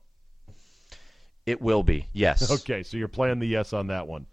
It will be, yes. Okay, so you're playing the yes on that one.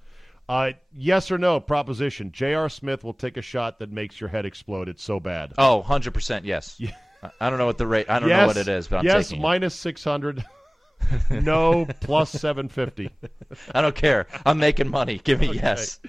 Uh, yes or no, proposition. J.R. Smith will take a shot that makes your head explode. It's so bad. Oh, 100% yes. Yeah. I don't know what the rate, I don't yes, know what it is, but I'm yes, minus 600. no, plus 750. I don't care. I'm making money. Give me okay. yes.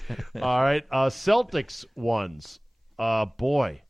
All right. Uh, Celtics ones. Uh, boy.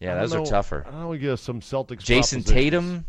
Yeah, those know, are tougher. I don't know. We get some Celtics. Jayson Tatum.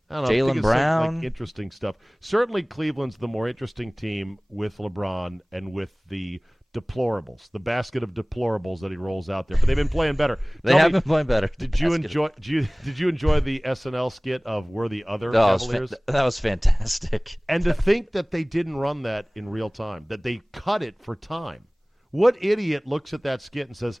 Jaylen Brown. Some, like, interesting stuff. Certainly, Cleveland's the more interesting team with LeBron and with the deplorables, the basket of deplorables that he rolls out there. But they've been playing better. they Tell have me, been playing better. Did you enjoy? Did you, did you enjoy the SNL skit of "We're the Other oh, Cavaliers"? Was, that was fantastic. and to think that they didn't run that in real time, that they cut it for time. What idiot looks at that skit and says,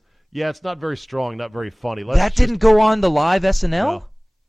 yeah, it's not very strong, not very funny. Let's that just... didn't go on the live SNL.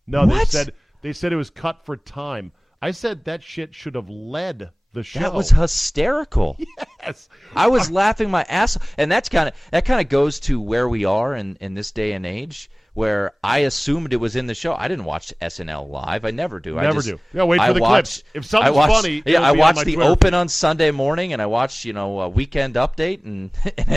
No, no they said they said it was cut for time. I said that shit should have led the show. That was hysterical. Yes, I was laughing my ass, off. and that's kind of that kind of goes to where we are in in this day and age, where I assumed it was in the show. I didn't watch SNL live. I never do. I Never just, do. Yeah, wait for I the watched, clips. If something's I watched, funny, yeah, I be on watched my the Twitter Open on Sunday morning, and I watched you know a weekend update and, and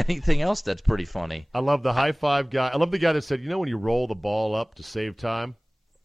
anything else that's pretty funny. I love the high five guy. I love the guy that said, "You know, when you roll the ball up to save time,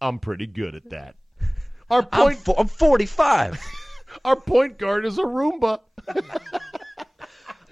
I'm pretty good at that." Our I'm, point, fo- I'm 45. our point guard is a Roomba.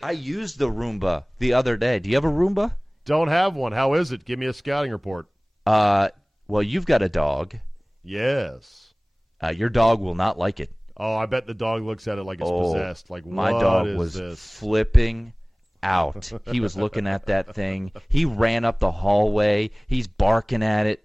I used the Roomba the other day. Do you have a Roomba? Don't have one. How is it? Give me a scouting report. Uh, well, you've got a dog. Yes. Uh, your dog will not like it. Oh, I bet the dog looks at it like it's Oh, possessed. Like my dog is was this? flipping out. He was looking at that thing. He ran up the hallway. He's barking at it.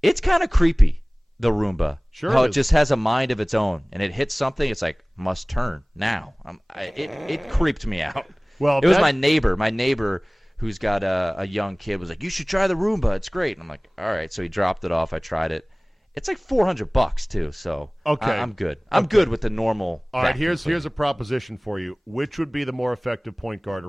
It's kind of creepy. The Roomba. Sure How it just has a mind of its own, and it hits something. It's like must turn now. I, it it creeped me out. Well, it was that- my neighbor. My neighbor who's got a, a young kid was like, "You should try the Roomba. It's great." And I'm like, "All right." So he dropped it off. I tried it. It's like 400 bucks too. So Okay. I, am good. I'm good with the normal. All right, here's cleaner. here's a proposition for you. Which would be the more effective point guard, a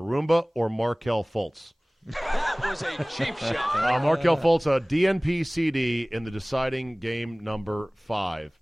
Roomba or Markelle Fultz? That was a cheap shot. Uh, Markelle Fultz, a DNP CD in the deciding game number five,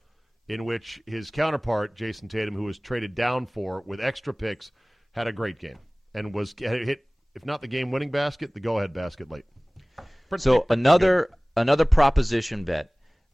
in which his counterpart Jayson Tatum, who was traded down for with extra picks, had a great game and was hit, if not the game-winning basket, the go-ahead basket late. Pretty- So pretty another another proposition bet.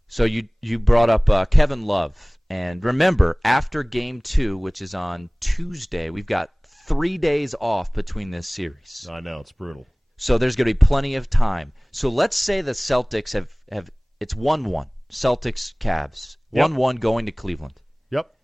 So you you brought up uh, Kevin Love, and remember after Game Two, which is on Tuesday, we've got three days off between this series. I know it's brutal. So there's going to be plenty of time. So let's say the Celtics have have it's one one Celtics Cavs Yep. one one going to Cleveland. Yep.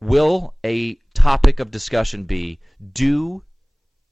Will a topic of discussion be do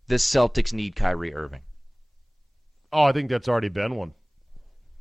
the Celtics need Kyrie Irving? Oh, I think that's already been one.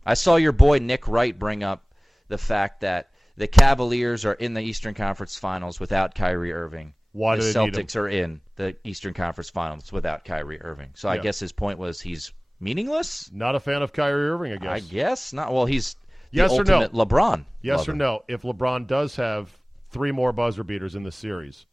I saw your boy Nick Wright bring up the fact that the Cavaliers are in the Eastern Conference Finals without Kyrie Irving. Why the do they need? Celtics are in the Eastern Conference Finals without Kyrie Irving. So I guess his point was he's meaningless. Not a fan of Kyrie Irving, I guess. I guess not. Well, he's the Yes or no? LeBron. Yes lover. or no? If LeBron does have three more buzzer beaters in the series,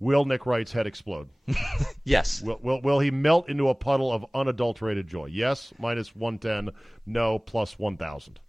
will Nick Wright's head explode? Yes. Will, will, will he melt into a puddle of unadulterated joy? Yes, minus 110. No, plus 1,000.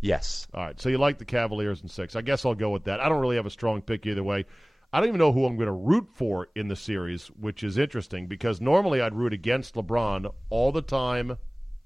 Yes. All right, so you like the Cavaliers in six. I guess I'll go with that. I don't really have a strong pick either way. I don't even know who I'm going to root for in the series, which is interesting because normally I'd root against LeBron all the time,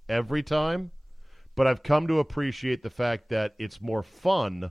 every time. But I've come to appreciate the fact that it's more fun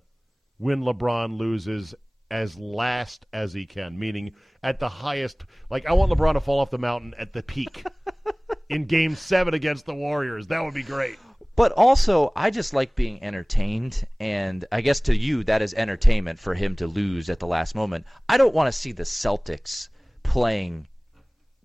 when LeBron loses as last as he can, meaning at the highest. Like, I want LeBron to fall off the mountain at the peak in game seven against the Warriors. That would be great. But also, I just like being entertained, and I guess to you that is entertainment for him to lose at the last moment. I don't want to see the Celtics playing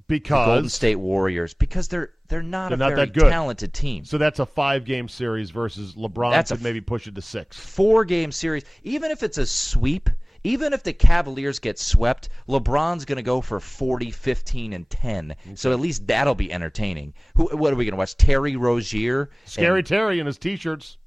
Because Golden State Warriors because they're they're not They're a not very talented team. So that's a five game series versus LeBron That's could maybe push it to six. Four game series, even if it's a sweep, even if the Cavaliers get swept, LeBron's going to go for 40, 15 and 10. So at least that'll be entertaining. Who what are we going to watch Terry Rozier? Scary And Terry in his t shirts.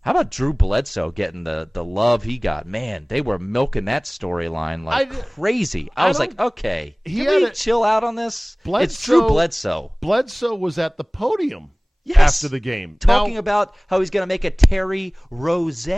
how about Drew Bledsoe getting the the love he got? Man, they were milking that storyline like I- crazy. I, I was like, okay, He can we a- chill out on this? it's Drew Bledsoe- Bledsoe. Bledsoe was at the podium Yes. after the game. talking Now, about how he's going to make a Terry Rose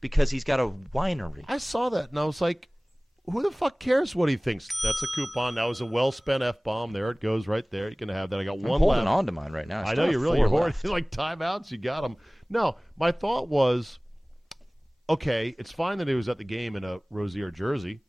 because he's got a winery. I saw that and I was like, who the fuck cares what he thinks? That's a coupon. That was a well spent F bomb. There it goes right there. You can have that. I got I'm one holding left. on to mine right now. I still know you're really you're hoarding. like timeouts. You got them. No, my thought was, okay, it's fine that he was at the game in a Rozier jersey,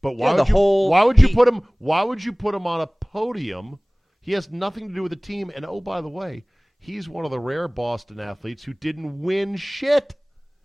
but why Yeah, the would you, whole- why would you put him? Why would you put him on a podium? He has nothing to do with the team. And oh, by the way, he's one of the rare Boston athletes who didn't win shit.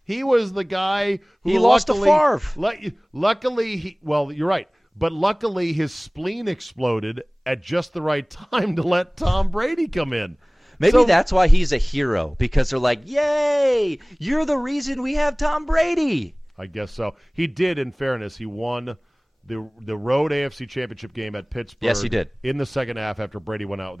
He was the guy who He lost to Favre. lu- luckily, he well, you're right, but luckily his spleen exploded at just the right time to let Tom Brady come in. Maybe So- that's why he's a hero because they're like, "Yay! You're the reason we have Tom Brady." I guess so. He did, in fairness, he won the the road AFC Championship game at Pittsburgh. Yes, he did. in the second half after Brady went out with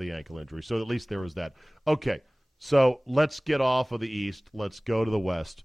the ankle injury. So at least there was that. Okay, so let's get off of the East. Let's go to the West,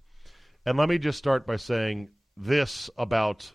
and let me just start by saying this about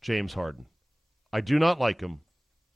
James Harden. I do not like him.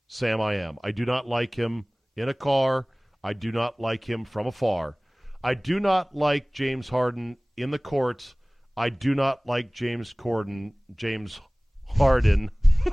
Sam, I am. I do not like him in a car. I do not like him from afar. I do not like James Harden in the court. I do not like James Corden, James Harden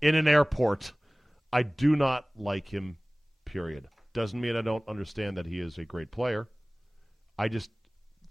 in an airport. I do not like him, period. Doesn't mean I don't understand that he is a great player. I just,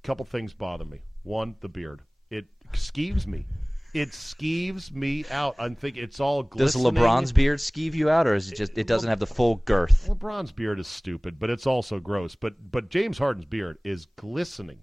a couple things bother me. One, the beard. It skeeves me. It skeeves me out. I'm thinking it's all Does. LeBron's beard skeeve you out, or is it just it doesn't have the full girth? LeBron's beard is stupid, but it's also gross. But but James Harden's beard is glistening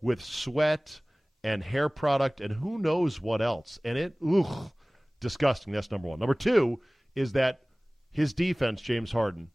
with sweat and hair product and who knows what else. And it ugh, disgusting. That's number one. Number two is that his defense, James Harden,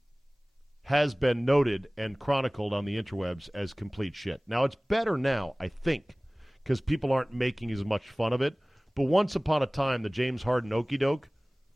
has been noted and chronicled on the interwebs as complete shit. Now it's better now, I think, because people aren't making as much fun of it. But once upon a time, the James Harden okey doke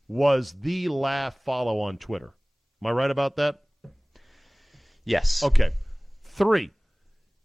was the laugh follow on Twitter. Am I right about that? Yes. Okay. Three,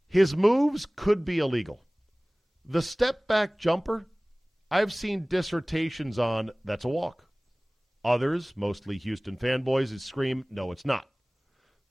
his moves could be illegal. The step back jumper, I've seen dissertations on that's a walk. Others, mostly Houston fanboys, scream, no, it's not.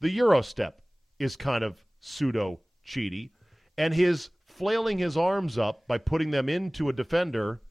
The Euro step is kind of pseudo cheaty, and his flailing his arms up by putting them into a defender,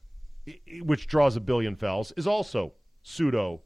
which draws a billion fouls, is also pseudo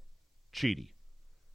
cheaty.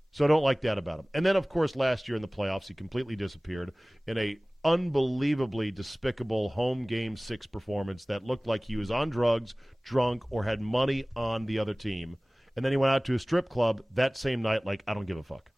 So I don't like that about him. And then, of course, last year in the playoffs, he completely disappeared in a unbelievably despicable home game six performance that looked like he was on drugs, drunk, or had money on the other team. And then he went out to a strip club that same night, like I don't give a fuck.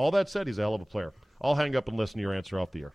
All that said, he's a hell of a player. I'll hang up and listen to your answer off the air.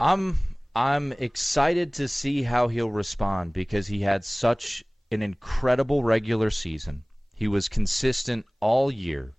I'm I'm excited to see how he'll respond because he had such an incredible regular season. He was consistent all year,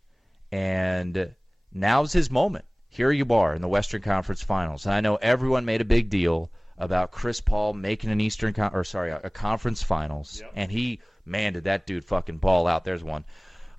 and now's his moment. Here you are in the Western Conference Finals, and I know everyone made a big deal about Chris Paul making an Eastern Con- or sorry a, a conference Finals, and he man did that dude fucking ball out. There's one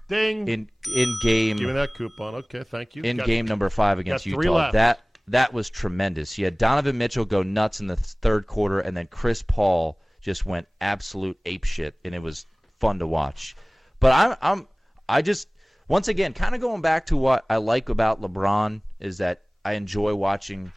Ding. in in game Give me that coupon. Okay, thank you. in Got- game number five against got Utah. left. That that was tremendous. You had Donovan Mitchell go nuts in the third quarter, and then Chris Paul just went absolute ape shit, and it was fun to watch. But I'm I'm I just once again kind of going back to what I like about LeBron is that I enjoy watching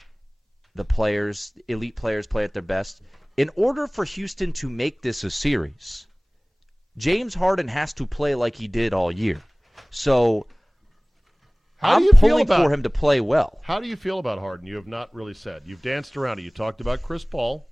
the players, elite players, play at their best. In order for Houston to make this a series, James Harden has to play like he did all year. So How I'm do you feel pulling about for him to play well. How do you feel about Harden? You have not really said. You've danced around it. You talked about Chris Paul.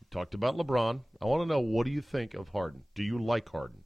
You talked about LeBron. I want to know what do you think of Harden? Do you like Harden?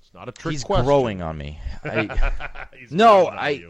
It's not a trick He's question. growing on me. I, no, I.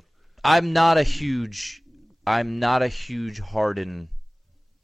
I'm not a huge I'm not a huge Harden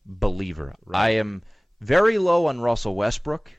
believer. I am very low on Russell Westbrook.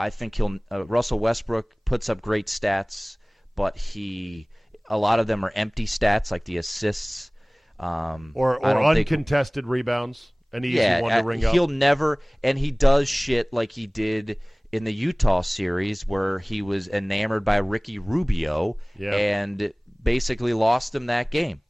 I think he'll uh, Russell Westbrook puts up great stats, but he a lot of them are empty stats like the assists. Um, or or don't think- uncontested rebounds. An easy yeah, one to uh, ring up. he'll never, and he does shit like he did in the Utah series where he was enamored by Ricky Rubio Yeah. and basically lost him that game.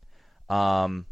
Um,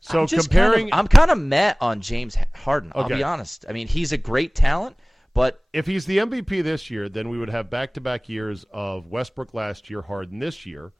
So I'm comparing, kind of, I'm kind of met on James Harden. I'll be honest. I mean, he's a great talent, but if he's the MVP this year, then we would have back-to-back years of Westbrook last year, Harden this year.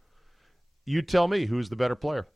You tell me who's the better player.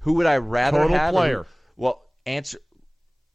who would I rather Total have? or who- player. well, answer.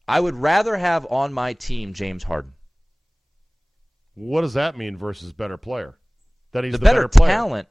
I would rather have on my team James Harden. What does that mean versus better player? That he's the, the, better, player. talent.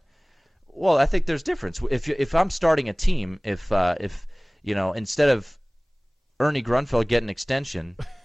Well, I think there's difference. If if I'm starting a team, if uh, if you know instead of Ernie Grunfeld getting extension,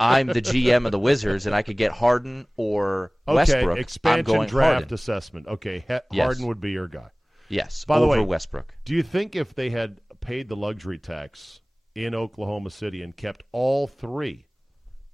I'm the GM of the Wizards, and I could get Harden or Okay, Westbrook. I'm expansion going draft Harden. assessment. Okay, he- Yes. Harden would be your guy. Yes, By the way- Westbrook. Do you think if they had paid the luxury tax in Oklahoma City and kept all three,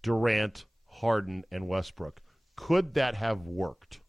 Durant, Harden, and Westbrook, could that have worked?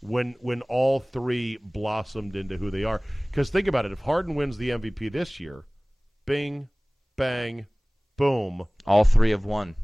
When when all three blossomed into who they are, because think about it: if Harden wins the MVP this year, Bing, bang, boom, All three have won.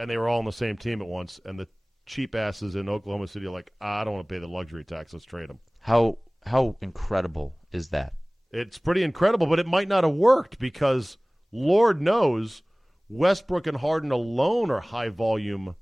and they were all on the same team at once, and the cheap asses in Oklahoma City are like, "Ah, I don't want to pay the luxury tax. Let's trade them. How how incredible is that? It's pretty incredible, but it might not have worked because Lord knows Westbrook and Harden alone are high volume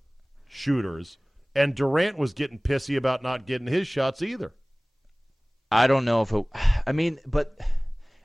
shooters, And Durant was getting pissy about not getting his shots either. I don't know if it. I mean, but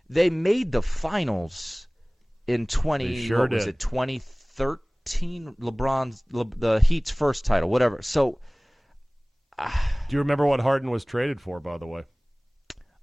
they made the finals in twenty. Sure what was it? Twenty thirteen. LeBron's Le, the Heat's first title, whatever. So Do you remember what Harden was traded for? By the way,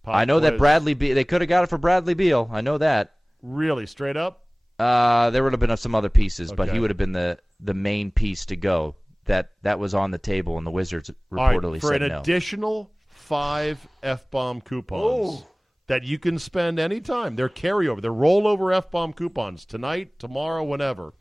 Pop I know that. Bradley. Be- they could have got it for Bradley Beal. I know that. really straight up. Uh, there would have been some other pieces, but he would have been the the main piece to go. That that was on the table, and the Wizards All right, reportedly for said an no. additional five f bomb coupons that you can spend anytime. They're carryover. They're rollover f bomb coupons tonight, tomorrow, whenever.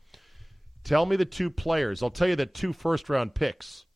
Tell me the two players. I'll tell you that two first round picks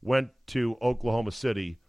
went to Oklahoma City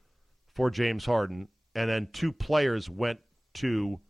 for James Harden, and then two players went to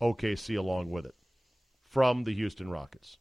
OKC along with it from the Houston Rockets.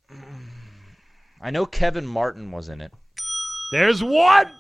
I know Kevin Martin was in it. There's one.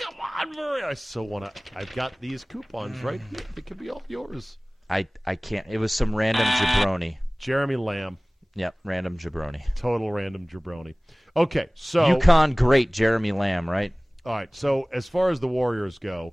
Come on, Murray. I so want to. I've got these coupons right here. They could be all yours. I I can't. It was some random jabroni. Jeremy Lamb, Yep, random jabroni. total random jabroni. Okay, so UConn great Jeremy Lamb, right? all right. So as far as the Warriors go,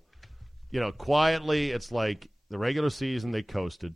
you know, quietly, it's like the regular season they coasted.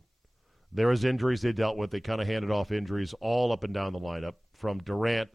There was injuries they dealt with. They kind of handed off injuries all up and down the lineup, from Durant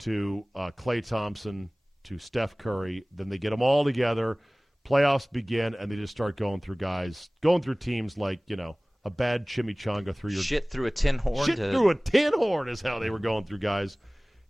to uh, Klay Thompson to Steph Curry. Then they get them all together. Playoffs begin, and they just start going through guys, going through teams like you know a bad chimichanga through your Shit through a tin horn. shit to, through a tin horn is how they were going through guys.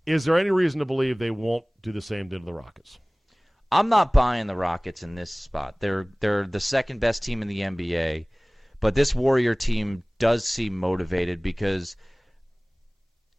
Is there any reason to believe they won't do the same to the Rockets? I'm not buying the Rockets in this spot. They're they're the second best team in the NBA, but this Warrior team does seem motivated because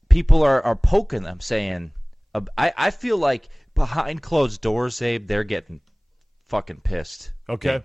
people are, are poking them, saying, uh, I, I feel like behind closed doors, Abe, they're getting fucking pissed. Okay,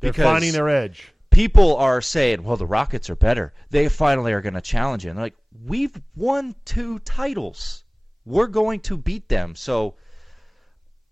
they're Because- finding their edge. people are saying, "Well, the Rockets are better. They finally are going to challenge you." And they're like, "We've won two titles. We're going to beat them." So,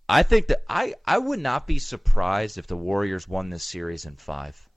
I think that I I would not be surprised if the Warriors won this series in five.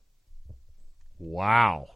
Wow,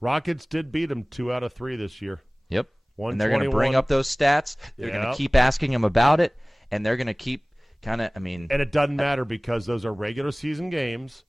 Rockets did beat them two out of three this year. Yep. And they're going to bring up those stats. They're going to keep asking him about it, and they're going to keep kind of. I mean, And it doesn't matter because those are regular season games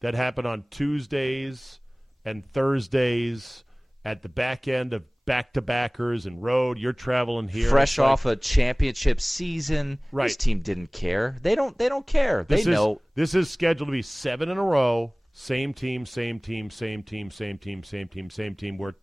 that happen on Tuesdays and Thursdays at the back end of back to backers and road. You're traveling here. fresh like- off a championship season, Right. this team didn't care. They don't. They don't care. They This know. is this is scheduled to be seven in a row. Same team, same team, same team, same team, same team, same team. We're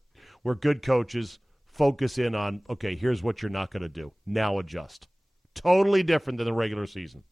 we're good coaches focus in on okay, here's what you're not going to do. Now adjust. Totally different than the regular season.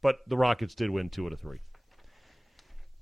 But the Rockets did win two out of three.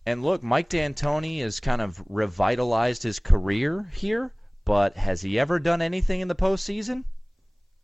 And look, Mike D'Antoni has kind of revitalized his career here, but has he ever done anything in the postseason?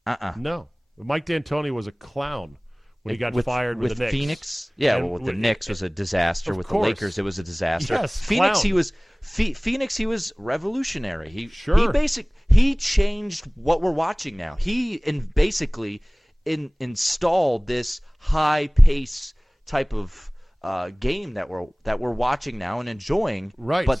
Uh-uh. No, Mike D'Antoni was a clown when he got with, fired with, the Knicks. Phoenix. Yeah, And well, with the with- Knicks was a disaster. With course. the Lakers, it was a disaster. Yes, Phoenix, clown. he was Phoenix. He was revolutionary. He Sure. he basic he changed what we're watching now. He and basically in, installed this high pace type of uh, game that we're that we're watching now and enjoying. Right. But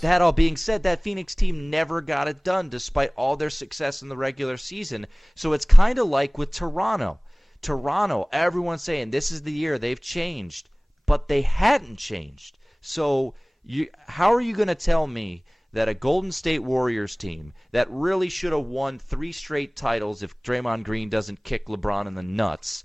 that all being said, that Phoenix team never got it done despite all their success in the regular season. So it's kind of like with Toronto. Toronto, everyone's saying this is the year they've changed, but they hadn't changed. So you, how are you going to tell me that a Golden State Warriors team that really should have won three straight titles if Draymond Green doesn't kick LeBron in the nuts?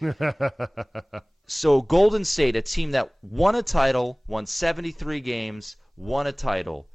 so Golden State, a team that won a title, won 73 games, won a title,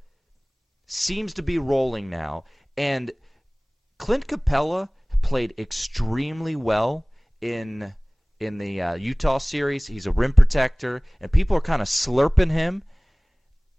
seems to be rolling now. And Clint Capela played extremely well in in the uh, Utah series. He's a rim protector, and people are kind of slurping him.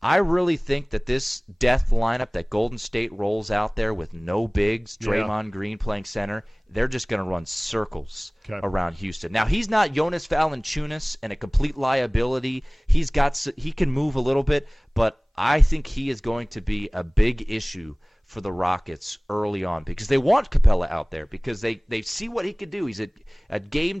I really think that this death lineup that Golden State rolls out there with no bigs, Yeah. Draymond Green playing center, they're just going to run circles Okay. around Houston. Now he's not Jonas Valanciunas and a complete liability. He's got he can move a little bit, but I think he is going to be a big issue for the Rockets early on because they want Capela out there because they, they see what he could do. He's a, a game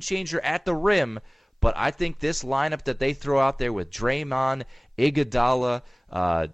changer at the rim. But I think this lineup that they throw out there with Draymond, Iguodala, uh,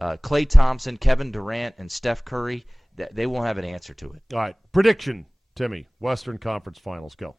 uh, Klay Thompson, Kevin Durant, and Steph Curry, th- they won't have an answer to it. All right, prediction, Timmy. Western Conference Finals, go.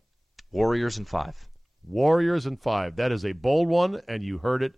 Warriors in five. Warriors in five. That is a bold one, and you heard it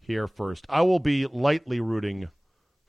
here first. I will be lightly rooting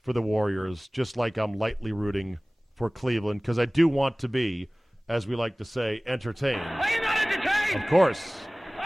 for the Warriors, just like I'm lightly rooting for Cleveland, because I do want to be, as we like to say, entertained. Are you not entertained? Of course.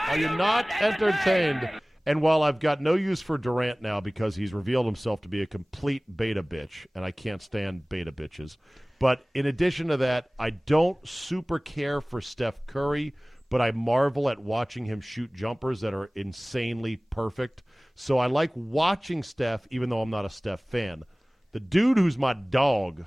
Are you not entertained? And while I've got no use for Durant now because he's revealed himself to be a complete beta bitch, and I can't stand beta bitches. But in addition to that, I don't super care for Steph Curry, but I marvel at watching him shoot jumpers that are insanely perfect. So I like watching Steph, even though I'm not a Steph fan. The dude who's my dog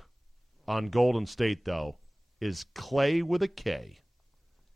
on Golden State, though, is Klay with a K.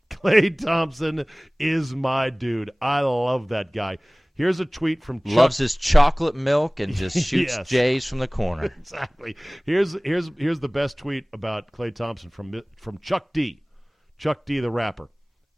Klay Thompson is my dude. I love that guy. Here's a tweet from Chuck. Loves his chocolate milk and just shoots Yes. Jays from the corner. exactly. Here's here's here's the best tweet about Klay Thompson from from Chuck D. Chuck D, the rapper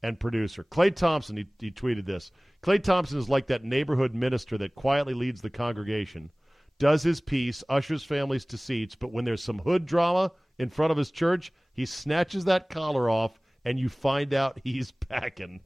and producer. Klay Thompson, he, he tweeted this. Klay Thompson is like that neighborhood minister that quietly leads the congregation, does his piece, ushers families to seats, but when there's some hood drama in front of his church, he snatches that collar off and you find out he's packing.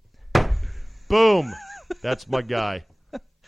Boom. That's my guy,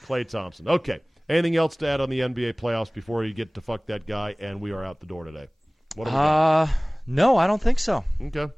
Klay Thompson. Okay. Anything else to add on the NBA playoffs before you get to fuck that guy and we are out the door today? What do we got? Uh, no, I don't think so. Okay. Do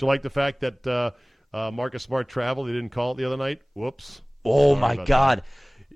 you like the fact that uh, uh, Marcus Smart travel. He didn't call it the other night. Whoops. Oh Sorry my God,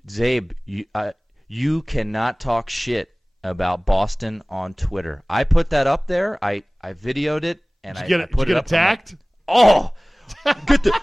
Czabe, you uh, you cannot talk shit about Boston on Twitter. I put that up there. I I videoed it and Did I, get, I did you put get it up. Attacked? Oh, get the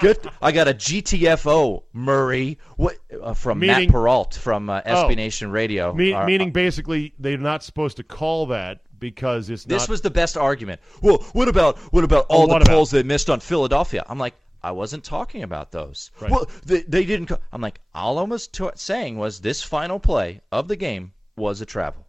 get. I got a GTFO Murray what uh, from Meaning- Matt Peralt from uh, SB Oh. Nation Radio. Me- meaning basically they're not supposed to call that because it's This not. was the best argument. Well, what about what about all the what about? calls they missed on Philadelphia? I'm like, I wasn't talking about those. Right. Well, they, they didn't. Call. I'm like, all I was t- saying was this final play of the game was a travel.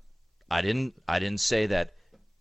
I didn't. I didn't say that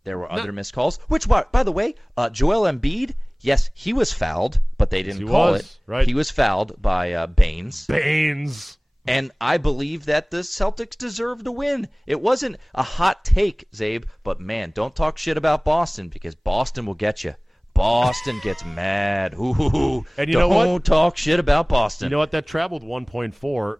there were other missed calls. Which, by, by the way, uh, Joel Embiid, yes, he was fouled, but they didn't call was, it. right. He was fouled by uh, Baynes. Baynes. And I believe that the Celtics deserve to win. It wasn't a hot take, Czabe, but man, don't talk shit about Boston because Boston will get you. Boston gets mad. Ooh, And you know what? don't know what? talk shit about Boston. You know what? That traveled 1.4.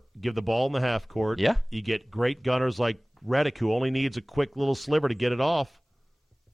Give the ball in the half court. Yeah. You get great gunners like Redick, who only needs a quick little sliver to get it off.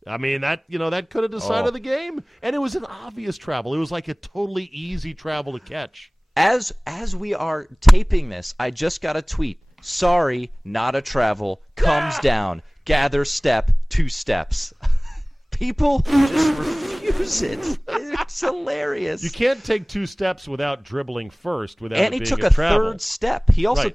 I mean that you know that could have decided Oh. the game, and it was an obvious travel. It was like a totally easy travel to catch. As as we are taping this, I just got a tweet. Sorry, not a travel. Comes down. Gather step. Two steps. People just refuse it. It's hilarious. You can't take two steps without dribbling first. Without and it he being took a, a third step. He also Right.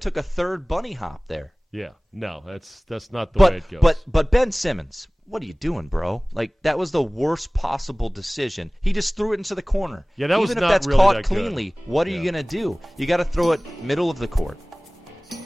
took a third bunny hop there. Yeah, no, that's that's not the way it goes. but but Ben Simmons, what are you doing, bro? Like that was the worst possible decision. He just threw it into the corner. Yeah, that was Even not if that's really caught that good. cleanly, what are you gonna do? You got to throw it middle of the court.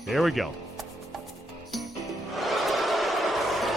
there we go.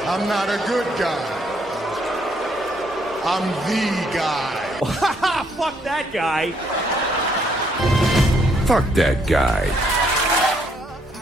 I'm not a good guy. I'm the guy. Fuck that guy. Fuck that guy.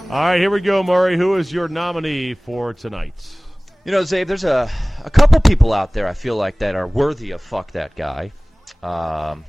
All right, here we go, Murray. Who is your nominee for tonight? You know, Czabe, there's a a couple people out there I feel like that are worthy of fuck that guy. Um,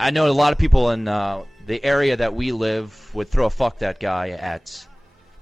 I know a lot of people in uh, the area that we live would throw a fuck that guy at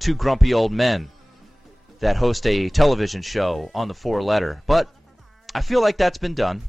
two grumpy old men that host a television show on the four letter. But I feel like that's been done.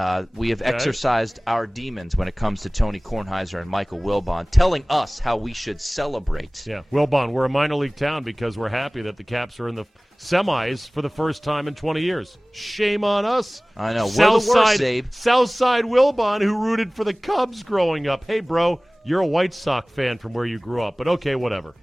Uh, we have exercised our demons when it comes to Tony Kornheiser and Michael Wilbon, telling us how we should celebrate. Yeah, Wilbon, we're a minor league town because we're happy that the Caps are in the semis for the first time in 20 years. Shame on us. I know. We're the worst, Southside, Southside Wilbon, who rooted for the Cubs growing up. Hey, bro, you're a White Sox fan from where you grew up, but okay, whatever.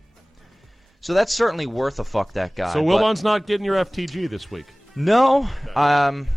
So that's certainly worth a fuck that guy. So but- Wilbon's not getting your FTG this week. No. Um,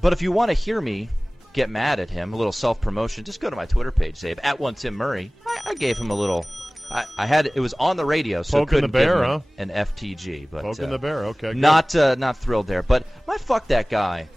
but if you want to hear me get mad at him, a little self promotion, just go to my Twitter page, Dave, at one Tim Murray. I, I gave him a little. I, I had it was on the radio, so Poking the couldn't give bear, him huh? an FTG. But Poking uh, the bear. Okay, good. not uh, not thrilled there. But my fuck that guy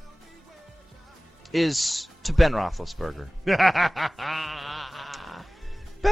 is to Ben Roethlisberger. Ben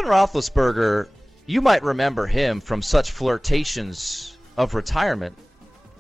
Roethlisberger, you might remember him from such flirtations of retirement,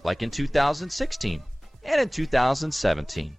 like in 2016 and in 2017.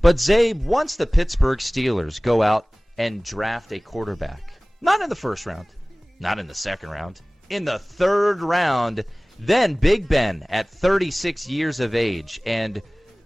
But Czabe, once the Pittsburgh Steelers go out and draft a quarterback. Not in the first round, not in the second round, in the third round. Then Big Ben at 36 years of age and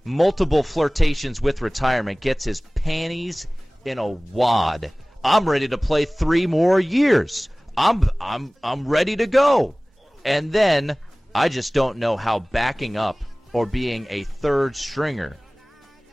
multiple flirtations with retirement gets his panties in a wad. I'm ready to play 3 more years. I'm I'm I'm ready to go. And then I just don't know how backing up or being a third stringer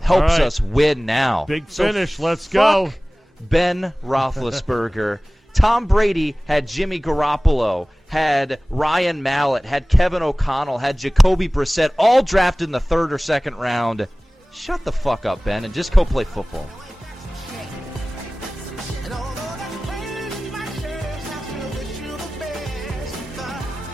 helps right. us win now. Big So finish. Let's go. Ben Roethlisberger. Tom Brady had Jimmy Garoppolo, had Ryan Mallett, had Kevin O'Connell, had Jacoby Brissett, all drafted in the third or second round. Shut the fuck up, Ben, and just go play football.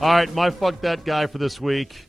All right, my fuck that guy for this week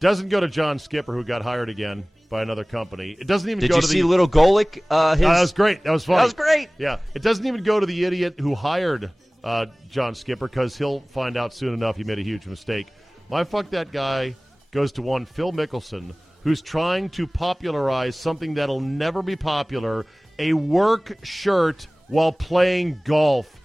doesn't go to John Skipper, who got hired again by another company. It doesn't even Did go you to see the. little Golick? Uh, his, Uh, that was great. That was fun. That was great. Yeah, it doesn't even go to the idiot who hired uh, John Skipper because he'll find out soon enough he made a huge mistake. My fuck that guy goes to one Phil Mickelson, who's trying to popularize something that'll never be popular: a work shirt while playing golf.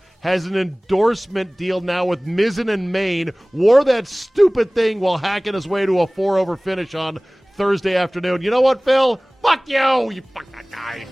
Has an endorsement deal now with Mizzen and Main. Wore that stupid thing while hacking his way to a four over finish on Thursday afternoon. You know what, Phil? Fuck you! You fuck that guy.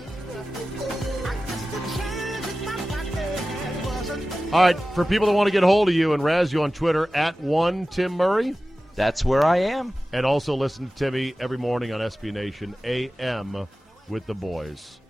All right, for people that want to get a hold of you and razz you on Twitter, at one Tim Murray, That's where I am. and also listen to Timmy every morning on SB Nation AM with the boys.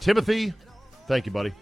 Timothy, thank you, buddy.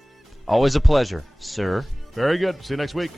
Always a pleasure, sir. Very good. See you next week.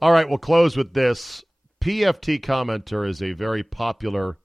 All right, we'll close with this. PFT commenter is a very popular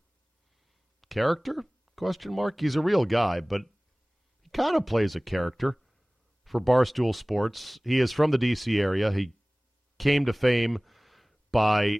character? Question mark. He's a real guy, but he kind of plays a character for Barstool Sports. He is from the DC area. He came to fame by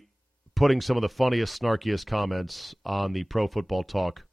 putting some of the funniest, snarkiest comments on the Pro Football Talk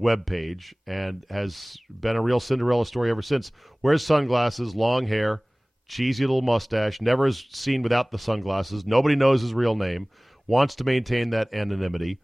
webpage and has been a real Cinderella story ever since. Wears sunglasses, long hair, cheesy little mustache, never is seen without the sunglasses. Nobody knows his real name, wants to maintain that anonymity.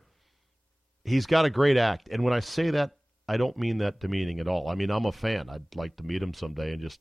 He's got a great act. And when I say that, I don't mean that demeaning at all. I mean, I'm a fan. I'd like to meet him someday and just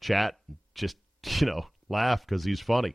chat, just, you know, laugh because he's funny.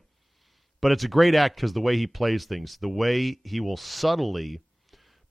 But it's a great act because the way he plays things, the way he will subtly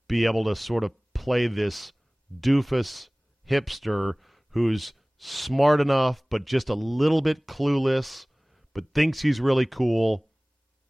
be able to sort of play this doofus hipster who's smart enough but just a little bit clueless but thinks he's really cool.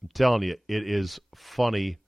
I'm telling you, it is funny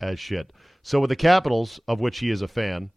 as shit. So with the Capitals, of which he is a fan,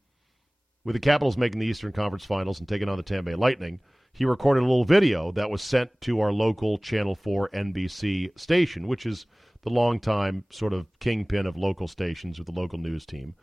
with the Capitals making the Eastern Conference Finals and taking on the Tampa Bay Lightning, he recorded a little video that was sent to our local Channel 4 NBC station, which is the longtime sort of kingpin of local stations with the local news team.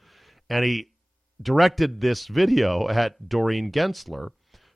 And he directed this video at Doreen Gentzler,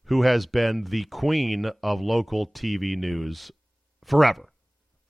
who has been the queen of local TV news forever.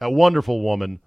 A wonderful woman,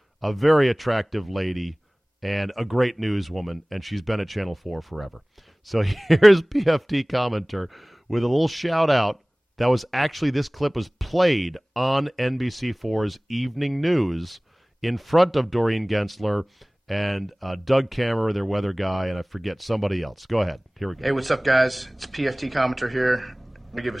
a very attractive lady, and a great newswoman, and she's been at Channel 4 forever. So here's PFT commenter with a little shout out. That was actually, this clip was played on NBC4's Evening News in front of Doreen Gentzler and uh, Doug Kammerer, their weather guy, and I forget somebody else. Go ahead. Here we go. Hey, what's up, guys? It's PFT commenter here. I'm gonna give a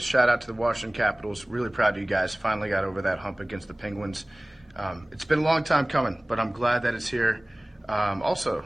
shout out to the Washington Capitals. Really proud of you guys. Finally got over that hump against the Penguins. Um, it's been a long time coming, but I'm glad that it's here. Um, also,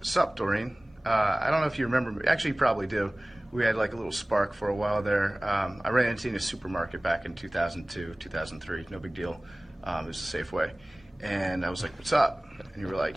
sup, Doreen? Uh, I don't know if you remember me. Actually, you probably do. We had like a little spark for a while there. Um, I ran into you in a supermarket back in 2002, 2003. No big deal. Um, it was a Safeway. And I was like, what's up? And you were like,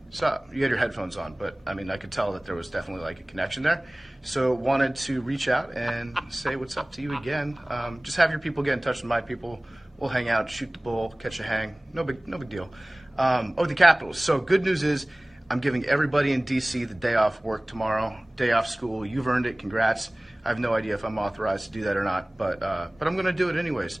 so you had your headphones on, but I mean, I could tell that there was definitely like a connection there. So wanted to reach out and say what's up to you again. Um, just have your people get in touch with my people. We'll hang out, shoot the bull, catch a hang. No big, no big deal. Um, oh, the Capitals. So good news is, I'm giving everybody in DC the day off work tomorrow, day off school. You've earned it. Congrats. I have no idea if I'm authorized to do that or not, but uh, but I'm going to do it anyways.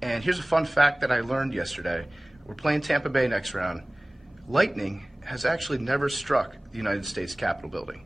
And here's a fun fact that I learned yesterday. We're playing Tampa Bay next round. Lightning has actually never struck the United States Capitol building.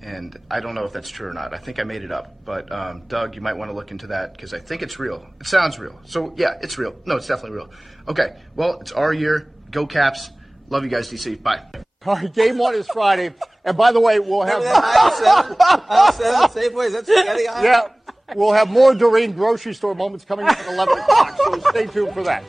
And I don't know if that's true or not. I think I made it up. But um, Doug, you might want to look into that because I think it's real. It sounds real. So yeah, it's real. No, it's definitely real. Okay, well, it's our year. Go Caps. Love you guys, DC. Bye. All right, game one is Friday. And by the way, we'll have. Aisle 7, Aisle 7, Safeways, that's spaghetti aisle. Yeah, we'll have more Doreen grocery store moments coming up at 11 o'clock, so stay tuned for that.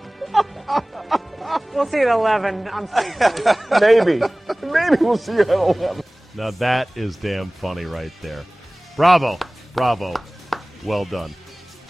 We'll see you at 11. I'm. Maybe. Maybe we'll see you at 11. Now that is damn funny right there. Bravo. Bravo. Well done.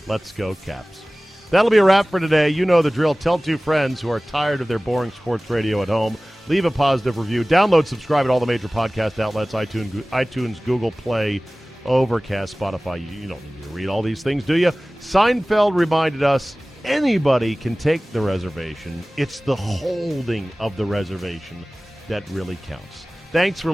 Let's go, Caps. That'll be a wrap for today. You know the drill. Tell two friends who are tired of their boring sports radio at home. Leave a positive review. Download, subscribe at all the major podcast outlets iTunes, iTunes Google Play, Overcast, Spotify. You, you don't need to read all these things, do you? Seinfeld reminded us anybody can take the reservation. It's the holding of the reservation that really counts. Thanks for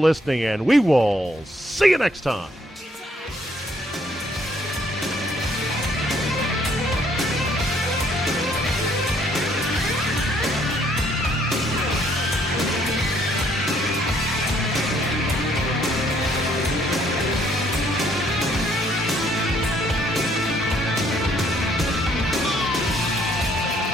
listening, and we will see you next time.